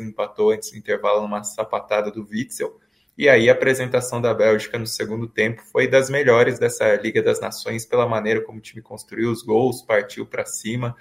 empatou antes do intervalo numa sapatada do Witzel. E aí a apresentação da Bélgica no segundo tempo foi das melhores dessa Liga das Nações pela maneira como o time construiu os gols, partiu para cima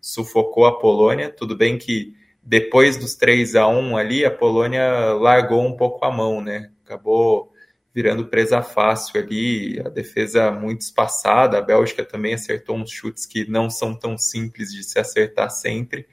sufocou a Polônia. Tudo bem que depois dos 3 a 1 ali, a Polônia largou um pouco a mão, né? Acabou virando presa fácil ali, a defesa muito espaçada, a Bélgica também acertou uns chutes que não são tão simples de se acertar sempre,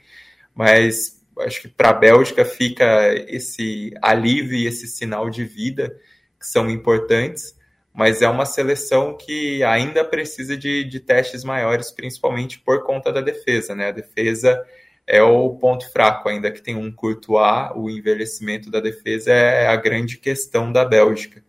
mas acho que para a Bélgica fica esse alívio e esse sinal de vida que são importantes mas é uma seleção que ainda precisa de, de testes maiores, principalmente por conta da defesa, né? A defesa é o ponto fraco, ainda que tem um curto A, o envelhecimento da defesa é a grande questão da Bélgica.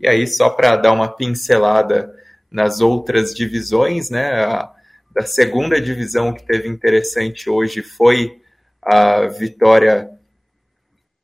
E aí, só para dar uma pincelada nas outras divisões, né? A, da segunda divisão que teve interessante hoje foi a vitória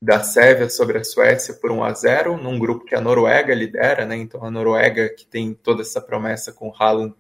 da Sérvia sobre a Suécia por 1 a 0 num grupo que a Noruega lidera, né? Então a Noruega, que tem toda essa promessa com o Haaland,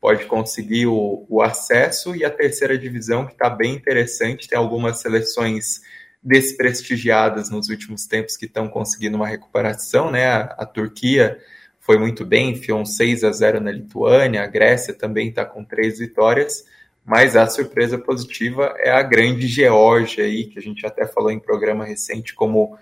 pode conseguir o, o acesso. E a terceira divisão, que está bem interessante, tem algumas seleções desprestigiadas nos últimos tempos que estão conseguindo uma recuperação, né? A, a Turquia foi muito bem, enfiou um 6 a 0 na Lituânia, a Grécia também está com três vitórias mas a surpresa positiva é a grande Geórgia aí, que a gente até falou em programa recente, como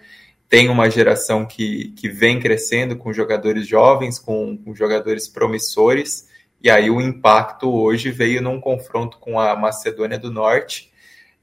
tem uma geração que, que vem crescendo com jogadores jovens, com, com jogadores promissores, e aí o impacto hoje veio num confronto com a Macedônia do Norte,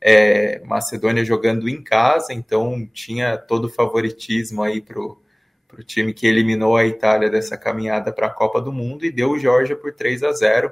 é, Macedônia jogando em casa, então tinha todo o favoritismo aí para o time que eliminou a Itália dessa caminhada para a Copa do Mundo e deu o Geórgia por 3 a 0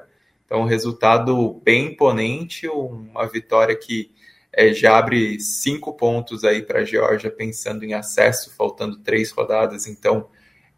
então, um resultado bem imponente, uma vitória que é, já abre cinco pontos aí para a Geórgia, pensando em acesso, faltando três rodadas. Então,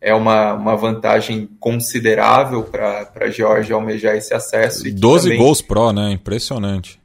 é uma, uma vantagem considerável para a Geórgia almejar esse acesso. E 12 também... gols pró, né? Impressionante.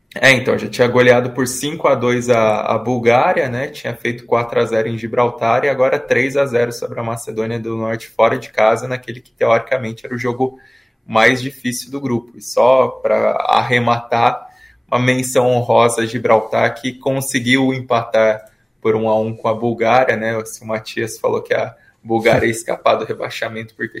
É, então, já tinha goleado por 5 a 2 a, a Bulgária, né? Tinha feito 4 a 0 em Gibraltar e agora 3 a 0 sobre a Macedônia do Norte fora de casa, naquele que teoricamente era o jogo mais difícil do grupo. E só para arrematar, uma menção honrosa a Gibraltar, que conseguiu empatar por um a um com a Bulgária, né? O Matias falou que a Bulgária ia escapar do rebaixamento porque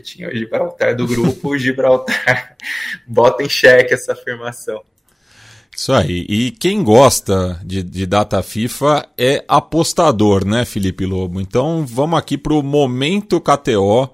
tinha o Gibraltar do grupo, o Gibraltar bota em xeque essa afirmação. Isso aí. E quem gosta de, de data FIFA é apostador, né, Felipe Lobo? Então vamos aqui para o momento KTO,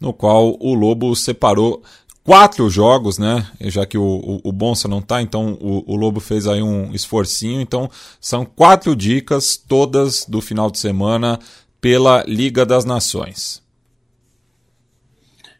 no qual o Lobo separou quatro jogos, né? Já que o, o, o Bonsa não tá, então o, o, Lobo fez aí um esforcinho. Então são quatro dicas, todas do final de semana, pela Liga das Nações.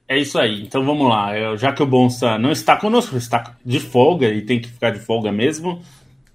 É isso aí. Então vamos lá. Eu, já que o Bonsa não está conosco, está de folga e tem que ficar de folga mesmo.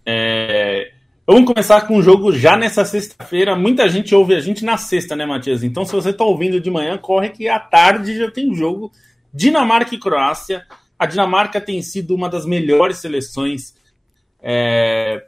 É... Vamos começar com um jogo já nessa sexta-feira. Muita gente ouve a gente na sexta, né, Matias? Então, se você está ouvindo de manhã, corre que à tarde já tem jogo Dinamarca e Croácia. A Dinamarca tem sido uma das melhores seleções, é...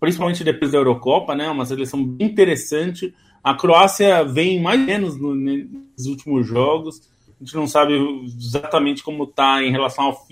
principalmente depois da Eurocopa, né? Uma seleção bem interessante. A Croácia vem mais ou menos no, nos últimos jogos a gente não sabe exatamente como está em relação ao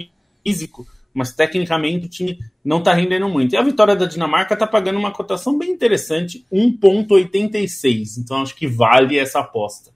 físico, mas tecnicamente o time não está rendendo muito. E a vitória da Dinamarca está pagando uma cotação bem interessante, 1,86. Então acho que vale essa aposta.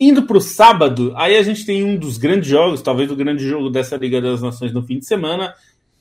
Indo para o sábado, aí a gente tem um dos grandes jogos, talvez o grande jogo dessa Liga das Nações no fim de semana.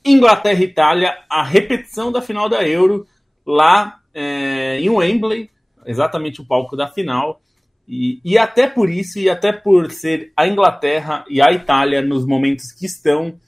Inglaterra e Itália, a repetição da final da Euro lá é, em Wembley, exatamente o palco da final. E, e até por isso, e até por ser a Inglaterra e a Itália nos momentos que estão,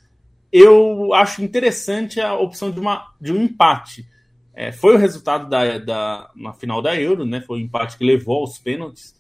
eu acho interessante a opção de, uma, de um empate. É, foi o resultado da, da, na final da Euro, né? Foi o empate que levou aos pênaltis.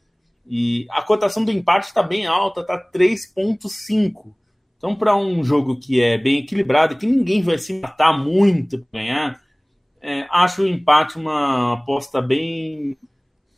E a cotação do empate está bem alta, está 3,5. Então, para um jogo que é bem equilibrado, que ninguém vai se matar muito para ganhar, é, acho o empate uma aposta bem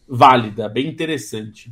válida, bem interessante.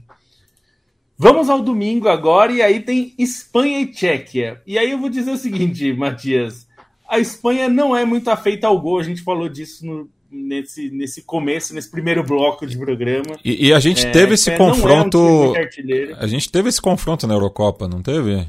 Vamos ao domingo agora, e aí tem Espanha e Tchequia. E aí eu vou dizer o seguinte, Matias: a Espanha não é muito afeita ao gol, a gente falou disso no, nesse, nesse começo, nesse primeiro bloco de programa. E, e a gente é, teve esse confronto. É um a gente teve esse confronto na Eurocopa, não teve?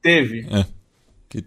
Teve. É. Que...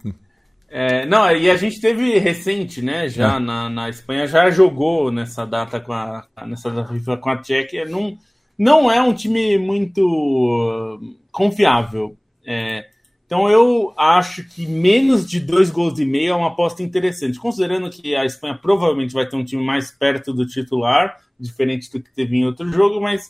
É, não, e a gente teve recente, né? Já é. na, na Espanha já jogou nessa data com a nessa data com a Tchequia. Não, não é um time muito uh, confiável. É, então eu acho que menos de dois gols e meio é uma aposta interessante, considerando que a Espanha provavelmente vai ter um time mais perto do titular, diferente do que teve em outro jogo, mas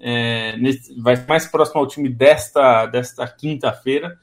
é, nesse, vai mais próximo ao time desta, desta quinta-feira.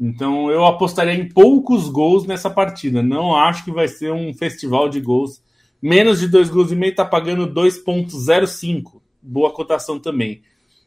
Então eu apostaria em poucos gols nessa partida. Não acho que vai ser um festival de gols. Menos de dois gols e meio está pagando 2,05. Boa cotação também.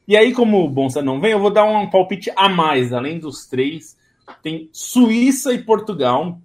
E aí, como o Bonsa não vem, eu vou dar um palpite a mais, além dos três. Tem Suíça e Portugal.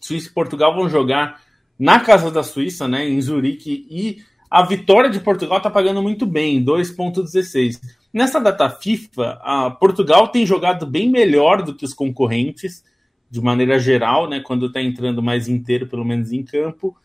Suíça e Portugal vão jogar na casa da Suíça, né, em Zurique, e a vitória de Portugal está pagando muito bem, 2,16. Nessa data FIFA, a Portugal tem jogado bem melhor do que os concorrentes, de maneira geral, né? Quando está entrando mais inteiro, pelo menos em campo.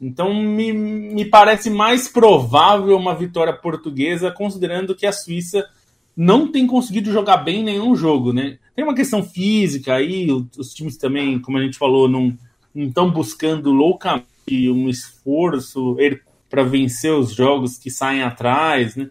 Então, me, me parece mais provável uma vitória portuguesa, considerando que a Suíça não tem conseguido jogar bem em nenhum jogo, né? Tem uma questão física aí, os times também, como a gente falou, não estão buscando loucamente um esforço para vencer os jogos que saem atrás, né?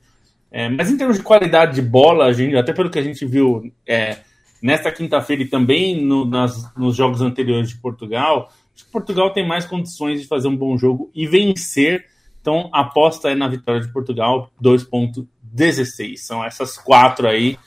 É, mas em termos de qualidade de bola, a gente, até pelo que a gente viu é, nesta quinta-feira e também no, nas, nos jogos anteriores de Portugal, acho que Portugal tem mais condições de fazer um bom jogo e vencer. Então, a aposta é na vitória de Portugal, 2,16. São essas quatro aí.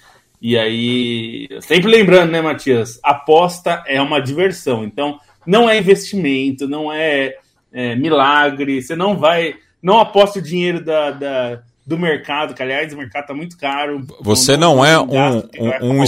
E aí, sempre lembrando, né, Matias? Aposta é uma diversão. Então, não é investimento, não é, é milagre. Você não vai. Não aposta o dinheiro da, da do mercado, que aliás o mercado está muito caro. Você não, não é um, um, um,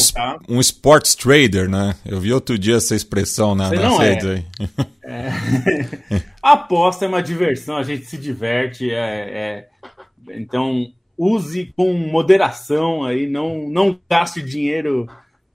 um, sports trader, né? Eu vi outro dia essa expressão na, nas redes é. aí. É. aposta é uma diversão, a gente se diverte, é, é, então use com moderação aí, não, não gaste dinheiro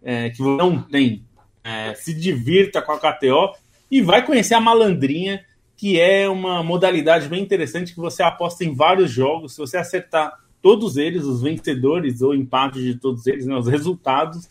é, que você não tem. É, se divirta com a KTO e vai conhecer a malandrinha que é uma modalidade bem interessante que você aposta em vários jogos. Se você acertar todos eles, os vencedores ou empates de todos eles, né, os resultados,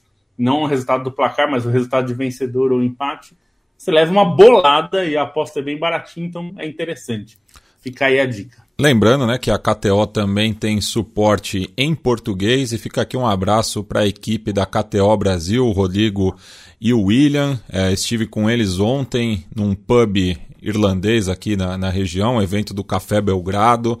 não o resultado do placar, mas o resultado de vencedor ou empate, você leva uma bolada e a aposta é bem baratinha, então é interessante. Fica aí a dica. Lembrando né, que a KTO também tem suporte em português e fica aqui um abraço para a equipe da KTO Brasil, o Rodrigo e o William. É, estive com eles ontem num pub irlandês aqui na, na região, evento do Café Belgrado,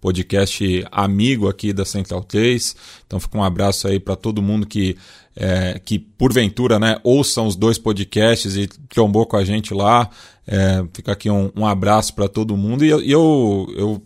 podcast amigo aqui da Central 3. Então fica um abraço aí para todo mundo que, é, que porventura né, ouçam os dois podcasts e trombou com a gente lá. É, fica aqui um, um abraço para todo mundo. E eu, eu, eu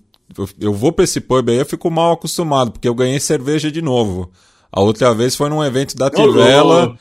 eu, vou pra esse pub aí, eu fico mal acostumado, porque eu ganhei cerveja de novo. A outra vez foi num evento da Tivela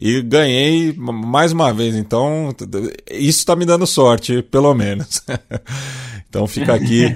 e ganhei mais uma vez. Então, isso tá me dando sorte, pelo menos. então fica aqui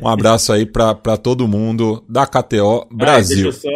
um abraço aí para todo mundo da KTO Brasil. Ah, só...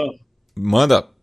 Manda.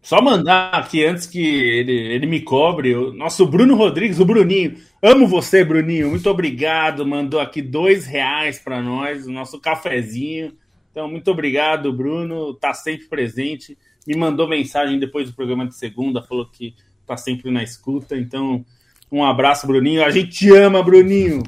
Só mandar aqui antes que ele, ele me cobre, o nosso Bruno Rodrigues, o Bruninho. Amo você, Bruninho. Muito obrigado. Mandou aqui dois reais para nós, o nosso cafezinho. Então, muito obrigado, Bruno. Tá sempre presente. Me mandou mensagem depois do programa de segunda, falou que tá sempre na escuta. Então, um abraço, Bruninho. A gente te ama, Bruninho.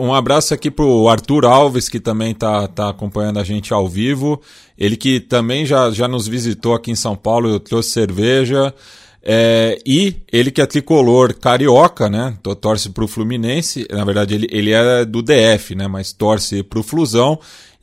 Um abraço aqui pro Arthur Alves, que também tá, tá acompanhando a gente ao vivo. Ele que também já, já nos visitou aqui em São Paulo, trouxe cerveja. É, e ele que é tricolor carioca, né? Torce pro Fluminense. Na verdade, ele, ele é do DF, né? Mas torce pro Flusão.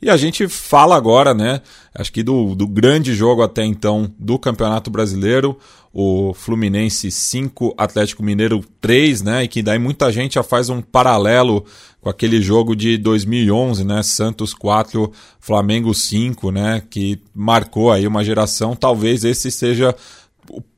E a gente fala agora, né? Acho que do, do grande jogo até então do Campeonato Brasileiro o Fluminense 5, Atlético Mineiro 3, né? E que daí muita gente já faz um paralelo com aquele jogo de 2011, né? Santos 4, Flamengo 5, né? Que marcou aí uma geração. Talvez esse seja,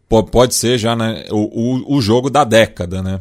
pode ser já, né? O, o, o jogo da década, né?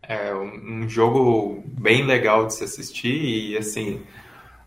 É um jogo bem legal de se assistir e assim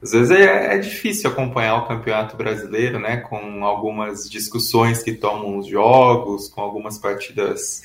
às vezes é, é, difícil acompanhar o campeonato brasileiro, né? Com algumas discussões que tomam os jogos, com algumas partidas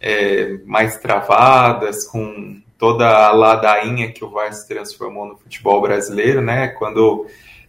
é, mais travadas, com toda a ladainha que o VAR se transformou no futebol brasileiro, né? Quando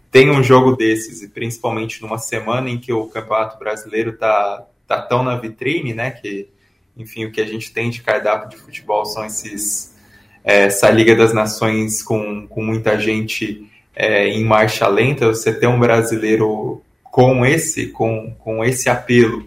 tem um jogo desses, e principalmente numa semana em que o campeonato brasileiro tá, tá tão na vitrine, né? Que, enfim, o que a gente tem de cardápio de futebol são esses. É, essa Liga das Nações com, com muita gente é, em marcha lenta, você ter um brasileiro com esse, com, com esse apelo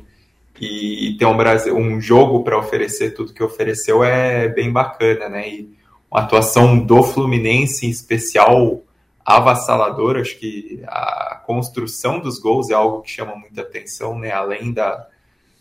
e, ter um, um jogo para oferecer tudo que ofereceu é bem bacana, né? E uma atuação do Fluminense em especial avassaladora, acho que a construção dos gols é algo que chama muita atenção, né? Além da,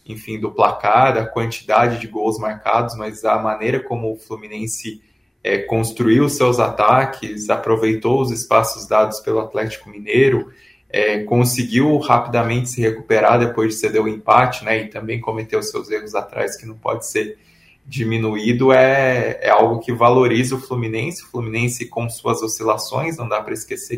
enfim, do placar, da quantidade de gols marcados, mas a maneira como o Fluminense é, construiu seus ataques, aproveitou os espaços dados pelo Atlético Mineiro, é, conseguiu rapidamente se recuperar depois de ceder o empate, né, e também cometeu seus erros atrás que não pode ser diminuído, é, é algo que valoriza o Fluminense, o Fluminense com suas oscilações, não dá para esquecer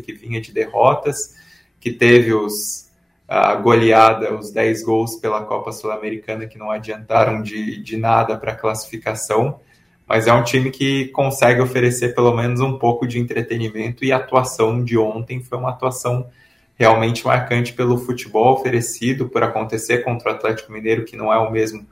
que vinha de derrotas, que teve os, a goleada, os 10 gols pela Copa Sul-Americana que não adiantaram de, de nada para a classificação, mas é um time que consegue oferecer pelo menos um pouco de entretenimento e a atuação de ontem foi uma atuação realmente marcante pelo futebol oferecido por acontecer contra o Atlético Mineiro, que não é o mesmo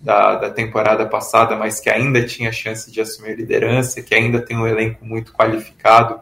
da, da temporada passada, mas que ainda tinha chance de assumir liderança, que ainda tem um elenco muito qualificado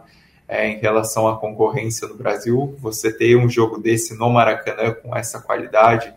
é, em relação à concorrência no Brasil. Você ter um jogo desse no Maracanã com essa qualidade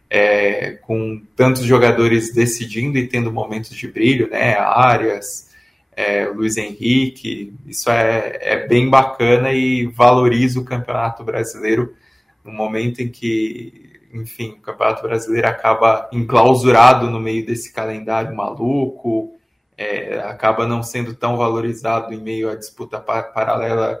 é, com tantos jogadores decidindo e tendo momentos de brilho, né? Arias, é, Luiz Henrique, isso é, é bem bacana e valoriza o Campeonato Brasileiro no momento em que, enfim, o Campeonato Brasileiro acaba enclausurado no meio desse calendário maluco, é, acaba não sendo tão valorizado em meio à disputa paralela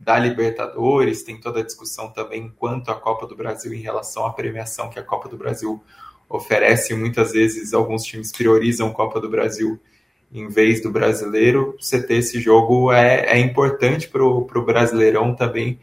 da Libertadores, tem toda a discussão também quanto à Copa do Brasil em relação à premiação que a Copa do Brasil oferece. Muitas vezes alguns times priorizam a Copa do Brasil em vez do brasileiro. Você ter esse jogo é, é importante para o Brasileirão também,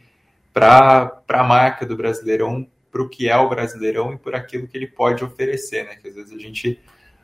para a marca do Brasileirão, para o que é o Brasileirão e por aquilo que ele pode oferecer, né? Que às vezes a gente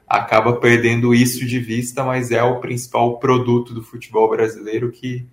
acaba perdendo isso de vista, mas é o principal produto do futebol brasileiro que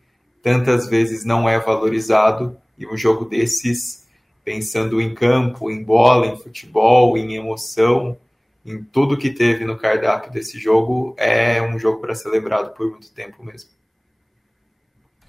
tantas vezes não é valorizado e um jogo desses, pensando em campo, em bola, em futebol, em emoção, em tudo que teve no cardápio desse jogo, é um jogo para ser lembrado por muito tempo mesmo.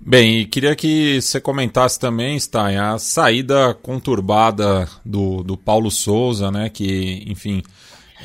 Bem, e queria que você comentasse também, Stein, a saída conturbada do, do Paulo Souza, né? Que, enfim,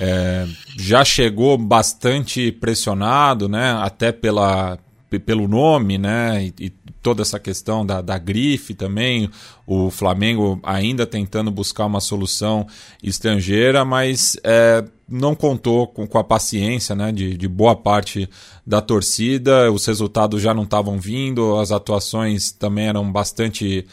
é, já chegou bastante pressionado, né? Até pela, pelo nome, né? E, e, toda essa questão da, da grife também. O Flamengo ainda tentando buscar uma solução estrangeira, mas é, não contou com, com a paciência né, de, de boa parte da torcida. Os resultados já não estavam vindo, as atuações também eram bastante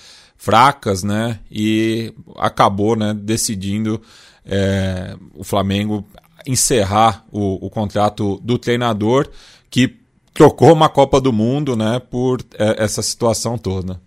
fracas, né? E acabou né, decidindo é, o Flamengo encerrar o, o contrato do treinador que trocou uma Copa do Mundo, né, por é, essa situação toda.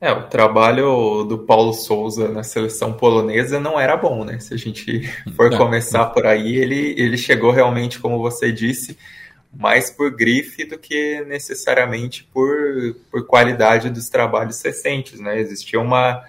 É, o trabalho do Paulo Souza na seleção polonesa não era bom, né? Se a gente for começar por aí, ele, ele chegou realmente, como você disse, mais por grife do que necessariamente por, por qualidade dos trabalhos recentes, né? Existia uma,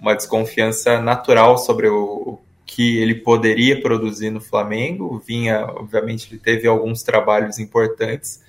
uma desconfiança natural sobre o, que ele poderia produzir no Flamengo. Vinha, obviamente, ele teve alguns trabalhos importantes,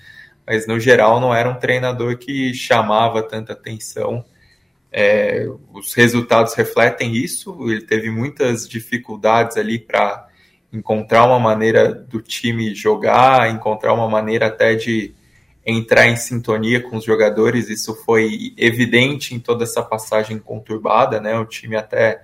mas no geral não era um treinador que chamava tanta atenção. É, os resultados refletem isso. Ele teve muitas dificuldades ali para encontrar uma maneira do time jogar, encontrar uma maneira até de entrar em sintonia com os jogadores. Isso foi evidente em toda essa passagem conturbada, né? O time até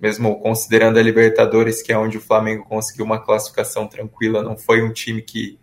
mesmo considerando a Libertadores, que é onde o Flamengo conseguiu uma classificação tranquila, não foi um time que,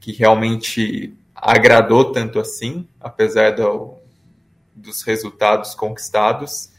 que realmente agradou tanto assim, apesar do, dos resultados conquistados.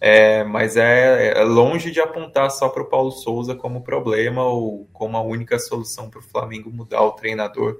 É, mas é, é, longe de apontar só para o Paulo Souza como problema ou como a única solução para o Flamengo mudar o treinador.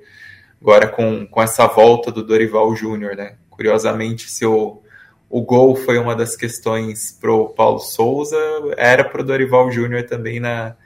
Agora, com, com essa volta do Dorival Júnior, né? Curiosamente, se o, o gol foi uma das questões pro Paulo Souza, era pro Dorival Júnior também na,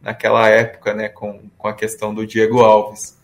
naquela época, né, com, com a questão do Diego Alves.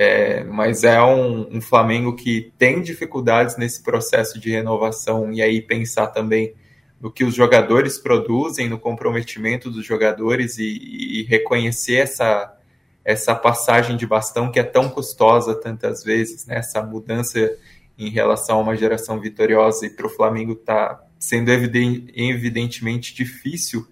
É, mas é um, um, Flamengo que tem dificuldades nesse processo de renovação e aí pensar também no que os jogadores produzem, no comprometimento dos jogadores e, e reconhecer essa, essa passagem de bastão que é tão custosa tantas vezes, né? essa mudança em relação a uma geração vitoriosa e para o Flamengo está sendo evidentemente difícil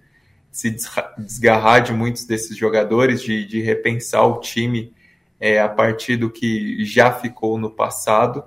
se desgarrar de muitos desses jogadores, de, de repensar o time é, a partir do que já ficou no passado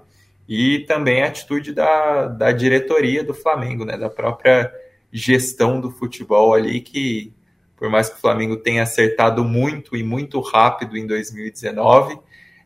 e também a atitude da, da diretoria do Flamengo, né, da própria gestão do futebol ali, que por mais que o Flamengo tenha acertado muito e muito rápido em 2019,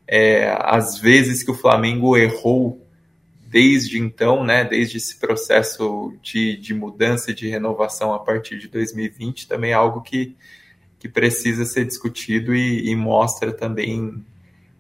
é, às vezes que o Flamengo errou desde então, né, desde esse processo de, de mudança, de renovação a partir de 2020, também é algo que, que precisa ser discutido e, e mostra também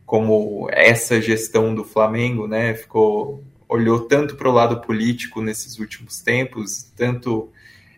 como essa gestão do Flamengo, né, ficou olhou tanto para o lado político nesses últimos tempos, tanto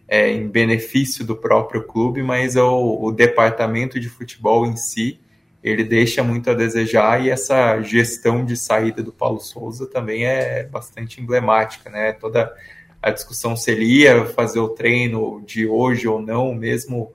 é, em benefício do próprio clube, mas o, o departamento de futebol em si ele deixa muito a desejar e essa gestão de saída do Paulo Souza também é bastante emblemática, né? Toda a discussão se ele ia fazer o treino de hoje ou não, mesmo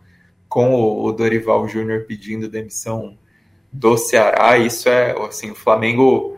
com o Dorival Júnior pedindo demissão do Ceará, isso é assim, o Flamengo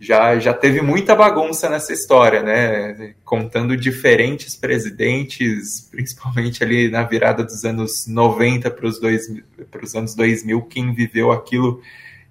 já, já teve muita bagunça nessa história, né? Contando diferentes presidentes, principalmente ali na virada dos anos 90 para os anos 2000, quem viveu aquilo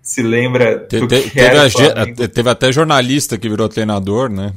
se lembra te, do te, que teve, teve até jornalista que virou treinador, né?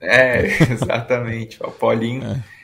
É, exatamente. o Paulinho. É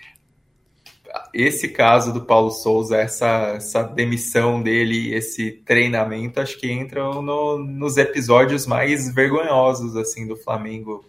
esse caso do Paulo Souza, essa, essa demissão dele, esse treinamento, acho que entram no, nos episódios mais vergonhosos assim do Flamengo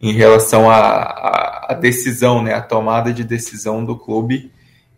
em relação à decisão, né, a tomada de decisão do clube.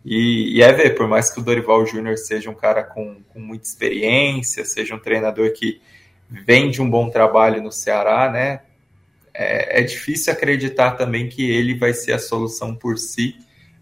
E, e, é ver, por mais que o Dorival Júnior seja um cara com, com muita experiência, seja um treinador que vem de um bom trabalho no Ceará, né? É, é difícil acreditar também que ele vai ser a solução por si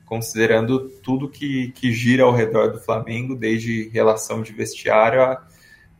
considerando tudo que, que gira ao redor do Flamengo, desde relação de vestiário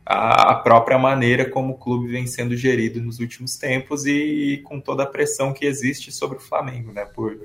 a, a própria maneira como o clube vem sendo gerido nos últimos tempos e, e com toda a pressão que existe sobre o Flamengo, né? Por,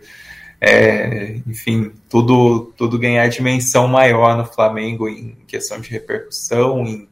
é, enfim, tudo, tudo ganhar dimensão maior no Flamengo em questão de repercussão, em,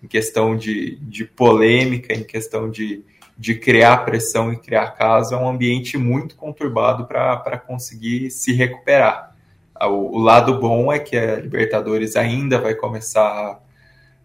em questão de, de polêmica, em questão de, de criar pressão e criar caso, é um ambiente muito conturbado para conseguir se recuperar. O, o, lado bom é que a Libertadores ainda vai começar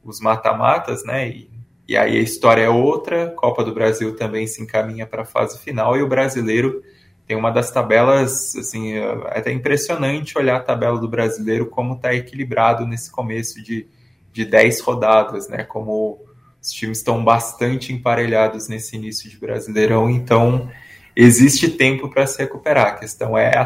os mata-matas, né? E, e aí a história é outra. Copa do Brasil também se encaminha para a fase final e o brasileiro tem uma das tabelas, assim, é até impressionante olhar a tabela do brasileiro como está equilibrado nesse começo de, de 10 rodadas, né? Como os times estão bastante emparelhados nesse início de Brasileirão, então existe tempo para se recuperar. A questão é a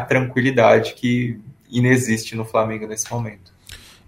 tranquilidade que inexiste no Flamengo nesse momento.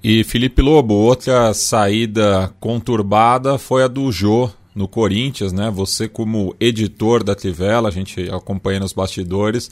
E Felipe Lobo, outra saída conturbada foi a do Jô no Corinthians, né? Você como editor da Trivela, a gente acompanha nos bastidores,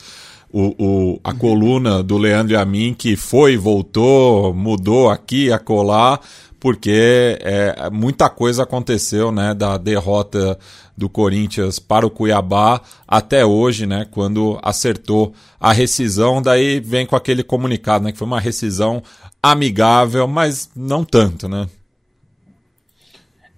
o, o, a coluna do Leandro Amin que foi, voltou, mudou aqui, acolá, porque é, muita coisa aconteceu, né, da derrota do Corinthians para o Cuiabá até hoje, né, quando acertou a rescisão, daí vem com aquele comunicado, né, que foi uma rescisão amigável, mas não tanto, né?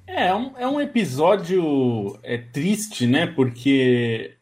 É, é um, é um episódio é, triste, né, porque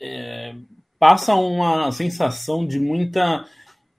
é, passa uma sensação de muita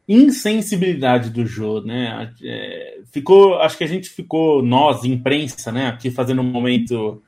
insensibilidade do jogo, né? É, ficou, acho que a gente ficou, nós, imprensa, né, aqui fazendo um momento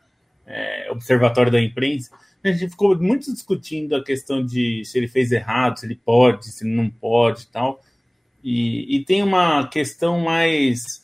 é, observatório da imprensa, a gente ficou muito discutindo a questão de se ele fez errado, se ele pode, se ele não pode tal. E, e tem uma questão mais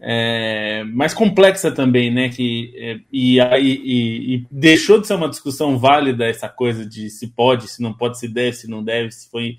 é, mais complexa também, né? Que, é, e, e, e, deixou de ser uma discussão válida essa coisa de se pode, se não pode, se deve, se não deve, se foi.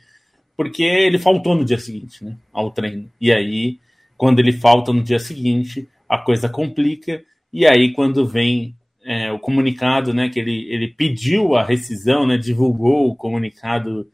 Porque ele faltou no dia seguinte, né? Ao treino. E aí quando ele falta no dia seguinte, a coisa complica, e aí quando vem é, o comunicado, né, que ele, ele pediu a rescisão, né, divulgou o comunicado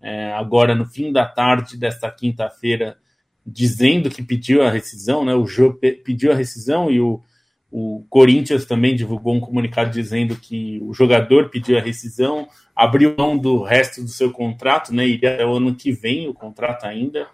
é, agora no fim da tarde desta quinta-feira, dizendo que pediu a rescisão, né, o Jô pediu a rescisão e o, o Corinthians também divulgou um comunicado dizendo que o jogador pediu a rescisão, abriu mão do resto do seu contrato, né, iria até o ano que vem o contrato ainda,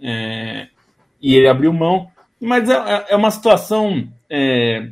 é, e ele abriu mão. Mas é, é, é uma situação é,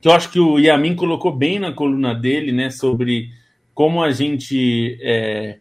que eu acho que o Yamin colocou bem na coluna dele, né? Sobre como a gente é,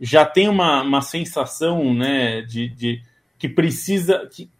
já tem uma, uma sensação, né? De, de que precisa que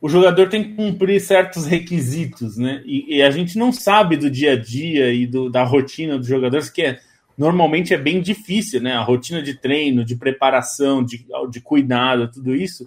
o jogador tem que cumprir certos requisitos, né? E, e a gente não sabe do dia a dia e do, da rotina dos jogadores que é normalmente é bem difícil, né? A rotina de treino, de preparação, de, de cuidado, tudo isso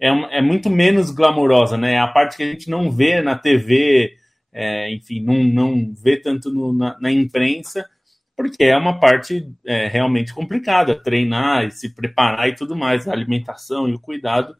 é, é muito menos glamourosa, né? É a parte que a gente não vê na TV, é, enfim, não, não vê tanto no, na, na, imprensa, porque é uma parte é, realmente complicada, treinar e se preparar e tudo mais, a alimentação e o cuidado.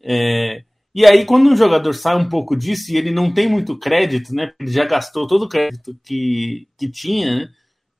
É, e aí, quando um jogador sai um pouco disso e ele não tem muito crédito, né? Ele já gastou todo o crédito que, que tinha, né?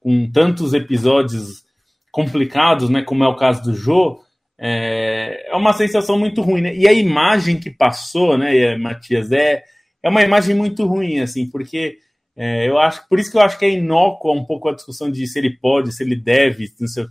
Com tantos episódios complicados, né? Como é o caso do Jô, é, é uma sensação muito ruim, né? E a imagem que passou, né, Matias, é, é uma imagem muito ruim, assim, porque é, eu acho, por isso que eu acho que é inócua um pouco a discussão de se ele pode, se ele deve, não sei,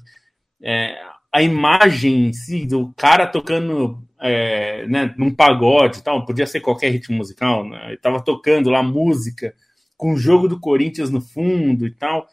é, a imagem em si do cara tocando é, né, num pagode tal, podia ser qualquer ritmo musical, né? Ele tava tocando lá música com o jogo do Corinthians no fundo e tal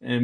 é,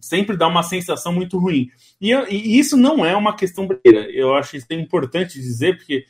sempre dá uma sensação muito ruim. E, e, isso não é uma questão brasileira. Eu acho isso importante dizer, porque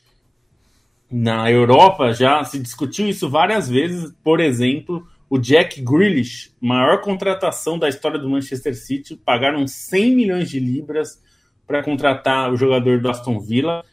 na Europa já se discutiu isso várias vezes. Por exemplo, o Jack Grealish, maior contratação da história do Manchester City, pagaram 100 milhões de libras para contratar o jogador do Aston Villa.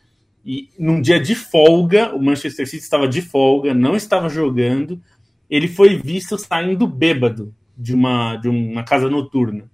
E num dia de folga, o Manchester City estava de folga, não estava jogando. Ele foi visto saindo bêbado de uma, de uma casa noturna.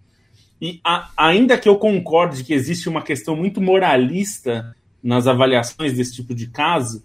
E a, ainda que eu concorde que existe uma questão muito moralista nas avaliações desse tipo de caso,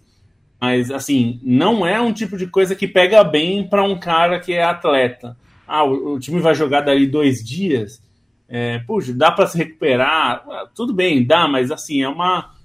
mas assim, não é um tipo de coisa que pega bem para um cara que é atleta. Ah, o, o time vai jogar dali dois dias. É, puxa, dá para se recuperar? Ah, tudo bem, dá, mas assim, é uma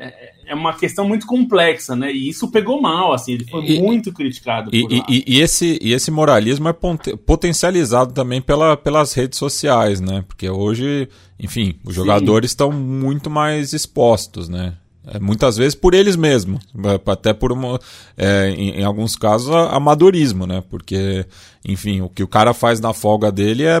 é, é uma questão muito complexa, né? E isso pegou mal, assim, ele foi e, muito criticado. E, e, e, esse, e esse moralismo é potencializado também pela, pelas redes sociais, né? Porque hoje, enfim, os jogadores Sim. estão muito mais expostos, né? É, muitas vezes por eles mesmos, até por uma, é, em, em, alguns casos, amadorismo, né? Porque, enfim, o que o cara faz na folga dele é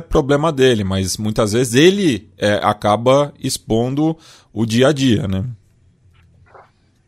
problema dele, mas muitas vezes ele é, acaba expondo o dia a dia, né?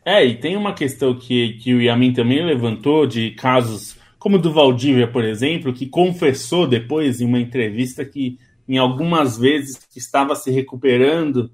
É, e tem uma questão que, que o Yamin também levantou de casos como o do Valdívia, por exemplo, que confessou depois em uma entrevista que em algumas vezes que estava se recuperando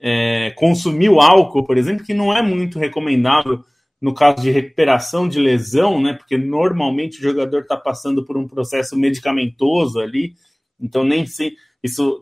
é, consumiu álcool, por exemplo, que não é muito recomendável no caso de recuperação de lesão, né? Porque normalmente o jogador está passando por um processo medicamentoso ali, então nem sei. Isso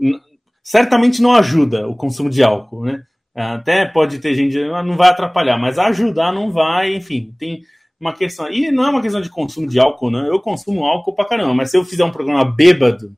certamente não ajuda o consumo de álcool, né? Até pode ter gente não vai atrapalhar, mas ajudar não vai, enfim, tem uma questão. E não é uma questão de consumo de álcool, não. Eu consumo álcool pra caramba, mas se eu fizer um programa bêbado,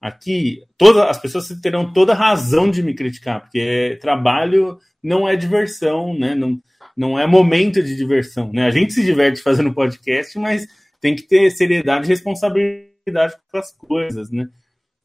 Aqui, todas as pessoas terão toda razão de me criticar, porque trabalho não é diversão, né? Não, não é momento de diversão, né? A gente se diverte fazendo podcast, mas tem que ter seriedade e responsabilidade com as coisas, né?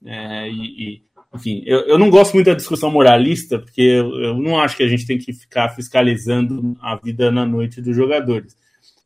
É, e, e, enfim, eu, eu não gosto muito da discussão moralista, porque eu, eu não acho que a gente tem que ficar fiscalizando a vida na noite dos jogadores.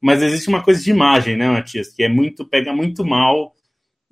Mas existe uma coisa de imagem, né, Matias, que é muito, pega muito mal.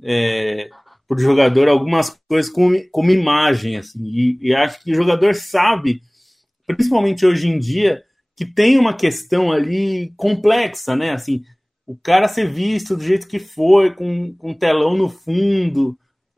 É, para o jogador algumas coisas como, como imagem, assim, e, e acho que o jogador sabe, principalmente hoje em dia, que tem uma questão ali complexa, né? Assim, o cara ser visto do jeito que foi, com, com telão no fundo,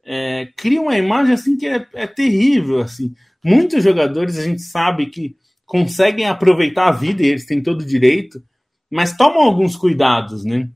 é, cria uma imagem assim que é, é terrível, assim. Muitos jogadores a gente sabe que conseguem aproveitar a vida e eles têm todo o direito, mas tomam alguns cuidados, né?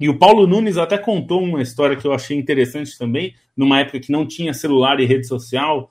E o Paulo Nunes até contou uma história que eu achei interessante também, numa época que não tinha celular e rede social,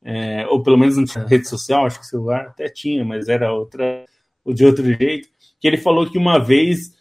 é, ou pelo menos não tinha rede social, acho que celular até tinha, mas era outra, de outro jeito, que ele falou que uma vez,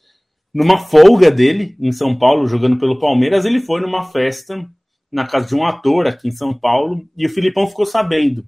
numa folga dele, em São Paulo, jogando pelo Palmeiras, ele foi numa festa na casa de um ator aqui em São Paulo, e o Filipão ficou sabendo.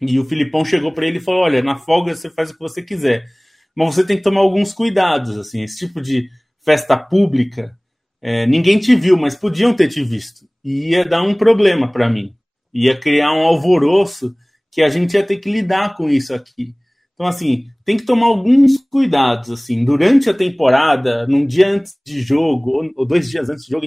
E o Filipão chegou para ele e falou: Olha, na folga você faz o que você quiser, mas você tem que tomar alguns cuidados. assim Esse tipo de festa pública, é, ninguém te viu, mas podiam ter te visto. E ia dar um problema para mim. Ia criar um alvoroço que a gente ia ter que lidar com isso aqui. Então, assim, tem que tomar alguns cuidados, assim, durante a temporada, num dia antes de jogo, ou dois dias antes de jogo,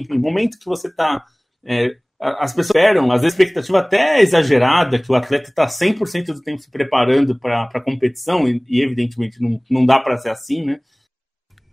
enfim, momento que você está. É, as pessoas esperam, às vezes, expectativa até exagerada, que o atleta está 100% do tempo se preparando para a competição, e, e, evidentemente não, não dá para ser assim, né?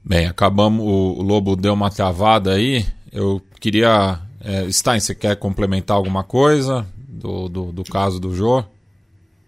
Bem, acabamos. O, Lobo deu uma travada aí. Eu queria. É, Stein, você quer complementar alguma coisa do, do, do caso do Jô?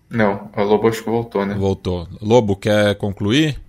Não, o Lobo acho que voltou, né? Voltou. Lobo, quer concluir?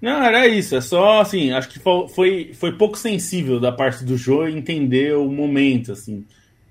Não, era isso. É só assim, acho que foi, foi pouco sensível da parte do Jô entender o momento, assim.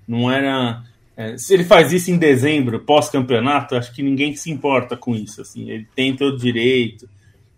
Não era. É, se ele faz isso em dezembro, pós-campeonato, acho que ninguém se importa com isso. Assim, ele tem todo direito.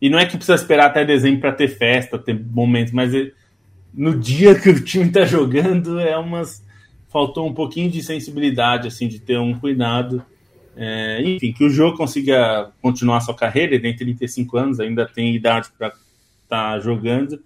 E não é que precisa esperar até dezembro para ter festa, ter momentos, mas no dia que o time está jogando é umas faltou um pouquinho de sensibilidade, assim, de ter um cuidado. É, enfim, que o jogo consiga continuar sua carreira, ele tem 35 anos, ainda tem idade para estar tá jogando.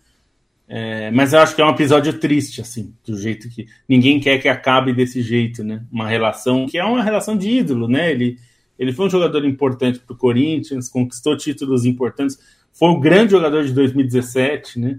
É, mas eu acho que é um episódio triste, assim, do jeito que ninguém quer que acabe desse jeito, né? Uma relação que é uma relação de ídolo, né? Ele ele foi um jogador importante para o Corinthians, conquistou títulos importantes, foi o grande jogador de 2017, né?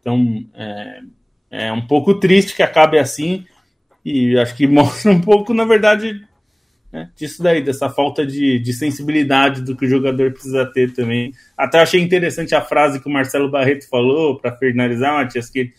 Então é, é um pouco triste que acabe assim, e acho que mostra um pouco, na verdade, né, disso daí, dessa falta de, de sensibilidade do que o jogador precisa ter também. Até achei interessante a frase que o Marcelo Barreto falou, para finalizar, Matias, que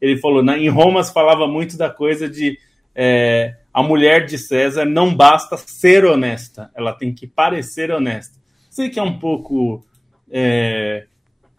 ele, falou: na, em Roma falava muito da coisa de. É, a mulher de César não basta ser honesta, ela tem que parecer honesta. Sei que é um pouco. É,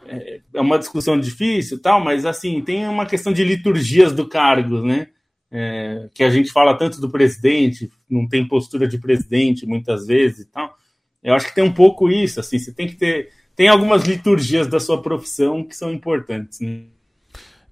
é, é uma discussão difícil, tal, mas assim, tem uma questão de liturgias do cargo, né? É, que a gente fala tanto do presidente, não tem postura de presidente muitas vezes e tal. Eu acho que tem um pouco isso, assim, você tem que ter. Tem algumas liturgias da sua profissão que são importantes, né?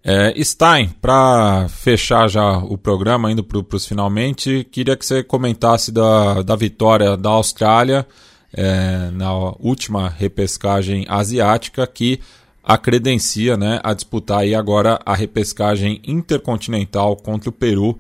É, Stein, para fechar já o programa, indo para os finalmente, queria que você comentasse da, da vitória da Austrália é, na última repescagem asiática, que a credencia né, a disputar aí agora a repescagem intercontinental contra o Peru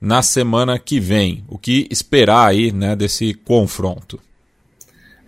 na semana que vem. O que esperar aí né, desse confronto?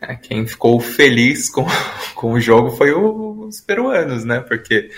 É, quem ficou feliz com, com o jogo foi o, os peruanos, né? Porque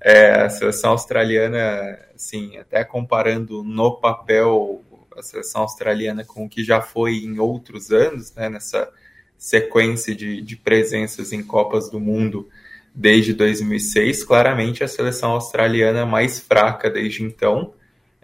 é, a seleção australiana, assim, até comparando no papel a seleção australiana com o que já foi em outros anos, né? Nessa sequência de, de presenças em Copas do Mundo desde 2006, claramente a seleção australiana mais fraca desde então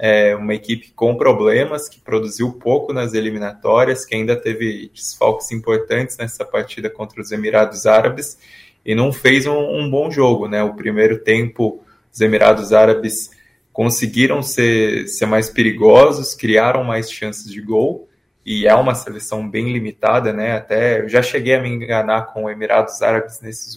é uma equipe com problemas, que produziu pouco nas eliminatórias, que ainda teve desfalques importantes nessa partida contra os Emirados Árabes e não fez um, um bom jogo. Né? O primeiro tempo, os Emirados Árabes conseguiram ser, ser mais perigosos, criaram mais chances de gol e é uma seleção bem limitada, né? Até eu já cheguei a me enganar com Emirados Árabes nesses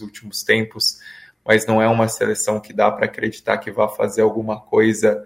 últimos tempos, mas não é uma seleção que dá para acreditar que vá fazer alguma coisa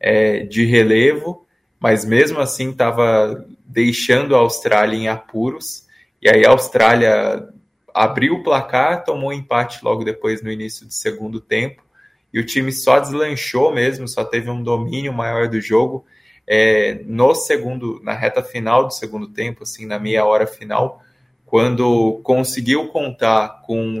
é, de relevo, mas mesmo assim estava deixando a Austrália em apuros. E aí a Austrália abriu o placar, tomou um empate logo depois no início do segundo tempo. E o time só deslanchou mesmo, só teve um domínio maior do jogo é, no segundo, na reta final do segundo tempo, assim, na meia hora final, quando conseguiu contar com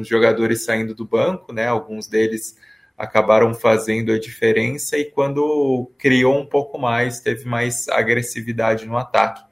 os jogadores saindo do banco, né? Alguns deles acabaram fazendo a diferença e quando criou um pouco mais, teve mais agressividade no ataque.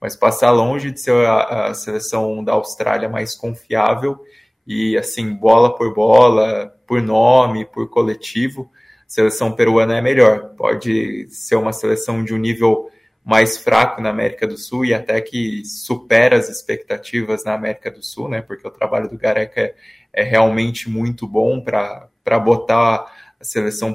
Mas passar longe de ser a, a seleção da Austrália mais confiável e assim, bola por bola, por nome, por coletivo, a seleção peruana é melhor. Pode ser uma seleção de um nível mais fraco na América do Sul e até que supera as expectativas na América do Sul, né? Porque o trabalho do Gareca é, é realmente muito bom para botar a seleção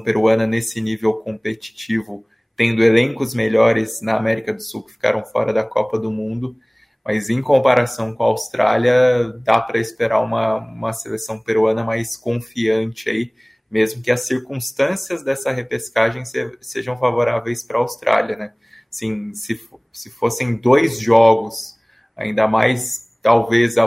peruana nesse nível competitivo, tendo elencos melhores na América do Sul que ficaram fora da Copa do Mundo. Mas em comparação com a Austrália, dá para esperar uma, uma seleção peruana mais confiante aí, mesmo que as circunstâncias dessa repescagem se, sejam favoráveis para a Austrália, né? Assim, se, se fossem dois jogos, ainda mais talvez a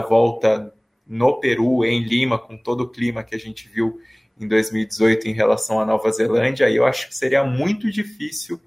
volta no Peru, em Lima, com todo o clima que a gente viu em 2018 em relação à Nova Zelândia, aí eu acho que seria muito difícil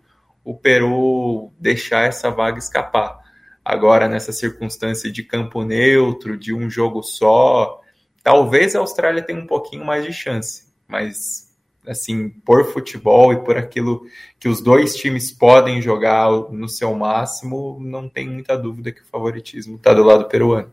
o Peru deixar essa vaga escapar. Agora, nessa circunstância de campo neutro, de um jogo só, talvez a Austrália tenha um pouquinho mais de chance, mas assim, por futebol e por aquilo que os dois times podem jogar no seu máximo, não tem muita dúvida que o favoritismo está do lado peruano.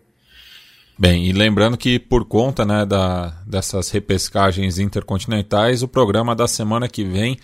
Bem, e lembrando que por conta né, da, dessas repescagens intercontinentais, o programa da semana que vem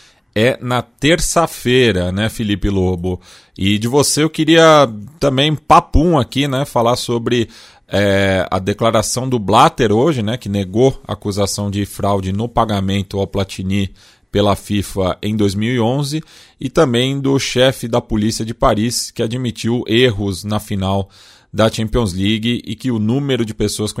é na terça-feira, né, Felipe Lobo? E de você eu queria também papum aqui, né, falar sobre é, a declaração do Blatter hoje, né, que negou a acusação de fraude no pagamento ao Platini pela FIFA em 2011 e também do chefe da polícia de Paris que admitiu erros na final da Champions League e que o número de pessoas com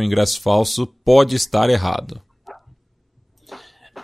ingresso falso pode estar errado.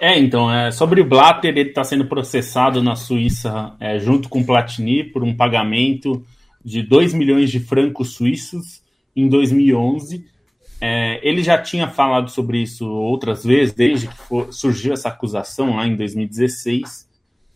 É, então, é, sobre o Blatter, ele está sendo processado na Suíça é, junto com Platini por um pagamento de 2 milhões de francos suíços em 2011. É, ele já tinha falado sobre isso outras vezes, desde que for, surgiu essa acusação lá em 2016,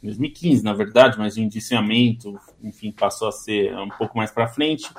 2015, na verdade, mas o indiciamento, enfim, passou a ser um pouco mais para frente.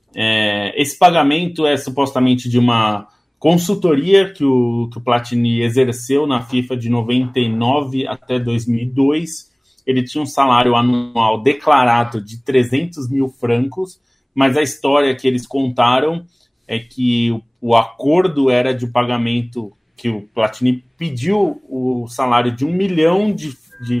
É, esse pagamento é supostamente de uma consultoria que o, que o Platini exerceu na FIFA de 99 até 2002. Ele tinha um salário anual declarado de 300 mil francos, mas a história que eles contaram é que o, o acordo era de pagamento que o Platini pediu o salário de um milhão de, de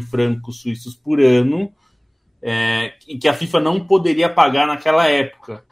francos suíços por ano, é, e que a FIFA não poderia pagar naquela época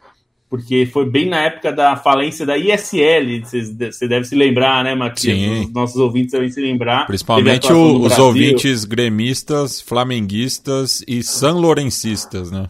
porque foi bem na época da falência da ISL, você deve se lembrar, né, Matias? Sim. Os nossos ouvintes devem se lembrar. Principalmente o, os ouvintes gremistas, flamenguistas e sanlorencistas, né?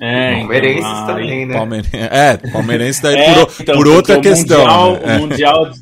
É, palmeirenses então, também, né? Palmeirense, é, palmeirense daí é, por, então, por outra questão. Mundial, né? o, é. mundial,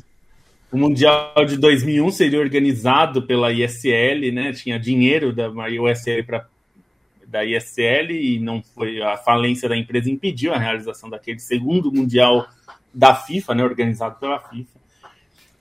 o Mundial de 2001 seria organizado pela ISL, né? Tinha dinheiro da ISL para da ISL e não foi a falência da empresa impediu a realização daquele segundo mundial da FIFA, né, organizado pela FIFA.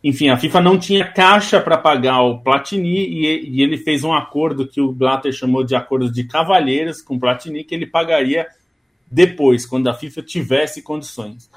Enfim, a FIFA não tinha caixa para pagar o Platini e, e, ele fez um acordo que o Blatter chamou de acordo de cavalheiros com o Platini que ele pagaria depois, quando a FIFA tivesse condições.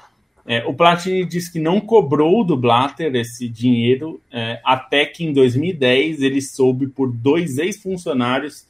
É, o Platini disse que não cobrou do Blatter esse dinheiro é, até que em 2010 ele soube por dois ex-funcionários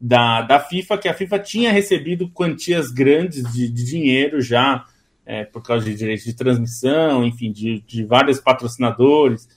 da, da FIFA que a FIFA tinha recebido quantias grandes de, de dinheiro já é, por causa de direitos de transmissão, enfim, de, de vários patrocinadores.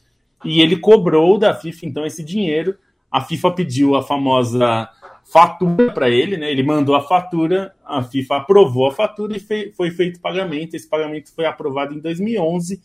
E ele cobrou da FIFA então esse dinheiro. A FIFA pediu a famosa fatura para ele, né? Ele mandou a fatura, a FIFA aprovou a fatura e fei, foi feito pagamento. Esse pagamento foi aprovado em 2011.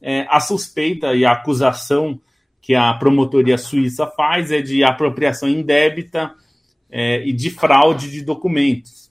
É, a suspeita e a acusação que a promotoria suíça faz é de apropriação indébita é, e de fraude de documentos.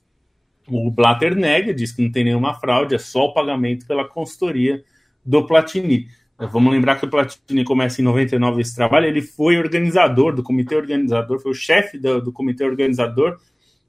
O Blatter nega, diz que não tem nenhuma fraude, é só o pagamento pela consultoria do Platini. Vamos lembrar que o Platini começa em 99 esse trabalho, ele foi organizador do comitê organizador, foi o chefe do, do comitê organizador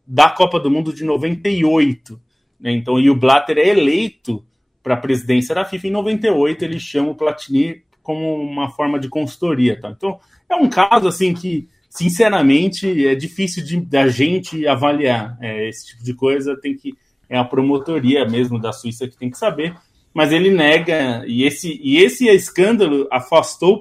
da Copa do Mundo de 98. Né? Então, e o Blatter é eleito para a presidência da FIFA em 98, ele chama o Platini como uma forma de consultoria. Tá? Então, é um caso assim que, sinceramente, é difícil de, da gente avaliar. É, esse tipo de coisa tem que. É a promotoria mesmo da Suíça que tem que saber mas ele nega, e esse, e esse escândalo afastou o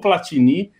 Platini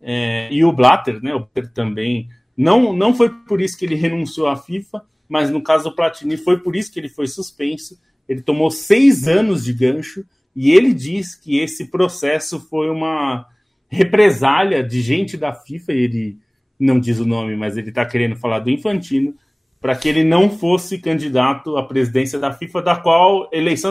é, e o Blatter, né? O Blatter também. Não, não foi por isso que ele renunciou à FIFA, mas no caso do Platini foi por isso que ele foi suspenso. Ele tomou seis anos de gancho e ele diz que esse processo foi uma represália de gente da FIFA. Ele não diz o nome, mas ele está querendo falar do Infantino para que ele não fosse candidato à presidência da FIFA, da qual eleição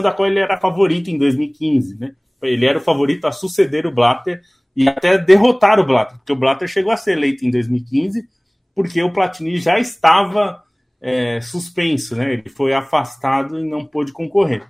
da qual ele era favorito em 2015, né? Ele era o favorito a suceder o Blatter e até derrotar o Blatter, porque o Blatter chegou a ser eleito em 2015 porque o Platini já estava é, suspenso, né? Ele foi afastado e não pôde concorrer.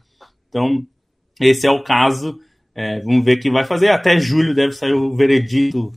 Então, esse é o caso. É, vamos ver o que vai fazer. Até julho deve sair o veredito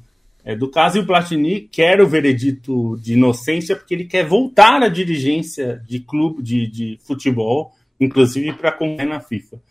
é, do caso, e o Platini quer o veredito de inocência porque ele quer voltar à dirigência de clube de, de futebol, inclusive para concorrer na FIFA.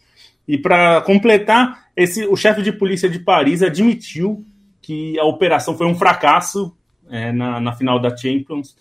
E para completar, esse, o chefe de polícia de Paris admitiu que a operação foi um fracasso é, na, na final da Champions.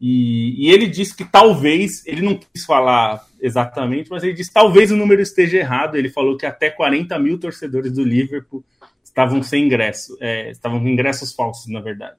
E, e, ele disse que talvez, ele não quis falar exatamente, mas ele disse talvez o número esteja errado. Ele falou que até 40 mil torcedores do Liverpool estavam sem ingresso, é, estavam com ingressos falsos, na verdade.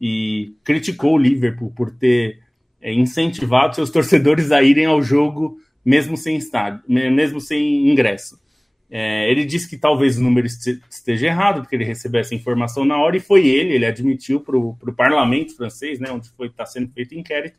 E criticou o Liverpool por ter é, incentivado seus torcedores a irem ao jogo mesmo sem estádio, mesmo sem ingresso. É, ele disse que talvez o número esteja errado, porque ele recebeu essa informação na hora, e foi ele, ele admitiu para o parlamento francês, né, onde está sendo feito inquérito,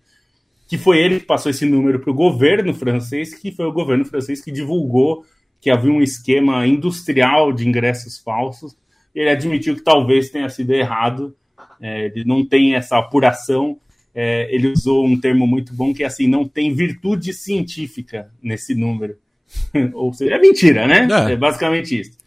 que foi ele que passou esse número para o governo francês, que foi o governo francês que divulgou que havia um esquema industrial de ingressos falsos. Ele admitiu que talvez tenha sido errado, é, ele não tem essa apuração. É, ele usou um termo muito bom que é assim: não tem virtude científica nesse número. Ou seja, é mentira, né? É. é basicamente isso.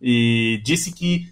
E disse que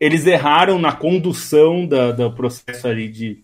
eles erraram na condução da, do processo ali de,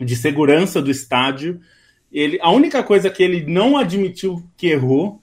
de segurança do estádio. Ele, a única coisa que ele não admitiu que errou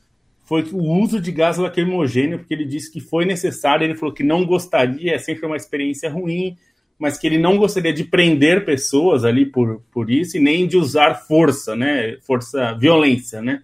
foi o uso de gás lacrimogêneo, porque ele disse que foi necessário, ele falou que não gostaria, é sempre uma experiência ruim, mas que ele não gostaria de prender pessoas ali por, por isso e nem de usar força, né, força, violência, né,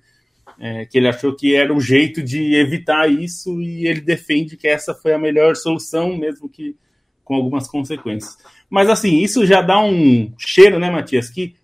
é, que ele achou que era o jeito de evitar isso e ele defende que essa foi a melhor solução, mesmo que com algumas consequências. Mas assim, isso já dá um cheiro, né, Matias, que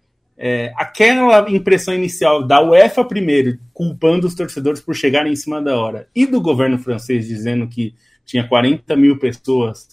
é, aquela impressão inicial da UEFA primeiro, culpando os torcedores por chegarem em cima da hora, e do governo francês dizendo que tinha 40 mil pessoas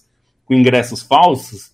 com ingressos falsos,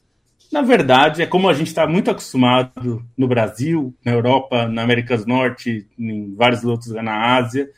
na verdade é como a gente está muito acostumado no Brasil, na Europa, na América do Norte, em vários outros na Ásia,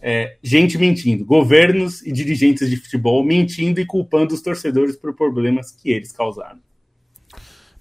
é, gente mentindo, governos e dirigentes de futebol mentindo e culpando os torcedores por problemas que eles causaram.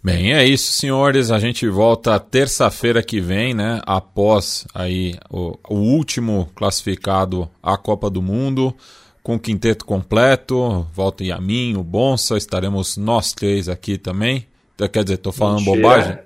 Bem, é isso, senhores. A gente volta terça-feira que vem, né? Após aí o, o, último classificado à Copa do Mundo, com o quinteto completo. Volta Yamin, o Bonsa, estaremos nós três aqui também. Então, quer dizer, tô falando Mentira. bobagem?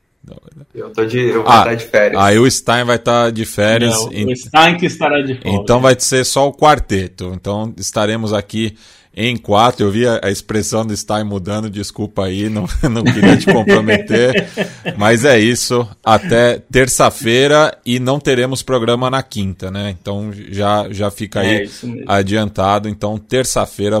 Eu, tô de, eu vou ah, estar de férias. Aí o Stein vai estar de férias. Não, o Stein que estará de férias. Então vai ser só o quarteto. Então estaremos aqui em quatro. Eu vi a, expressão do Stein mudando, desculpa aí, não, não queria te comprometer. mas é isso. Até terça-feira e não teremos programa na quinta, né? Então já, já fica aí é adiantado. Então, terça-feira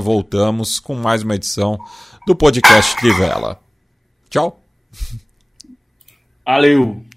voltamos com mais uma edição do podcast Trivela. Tchau. Valeu!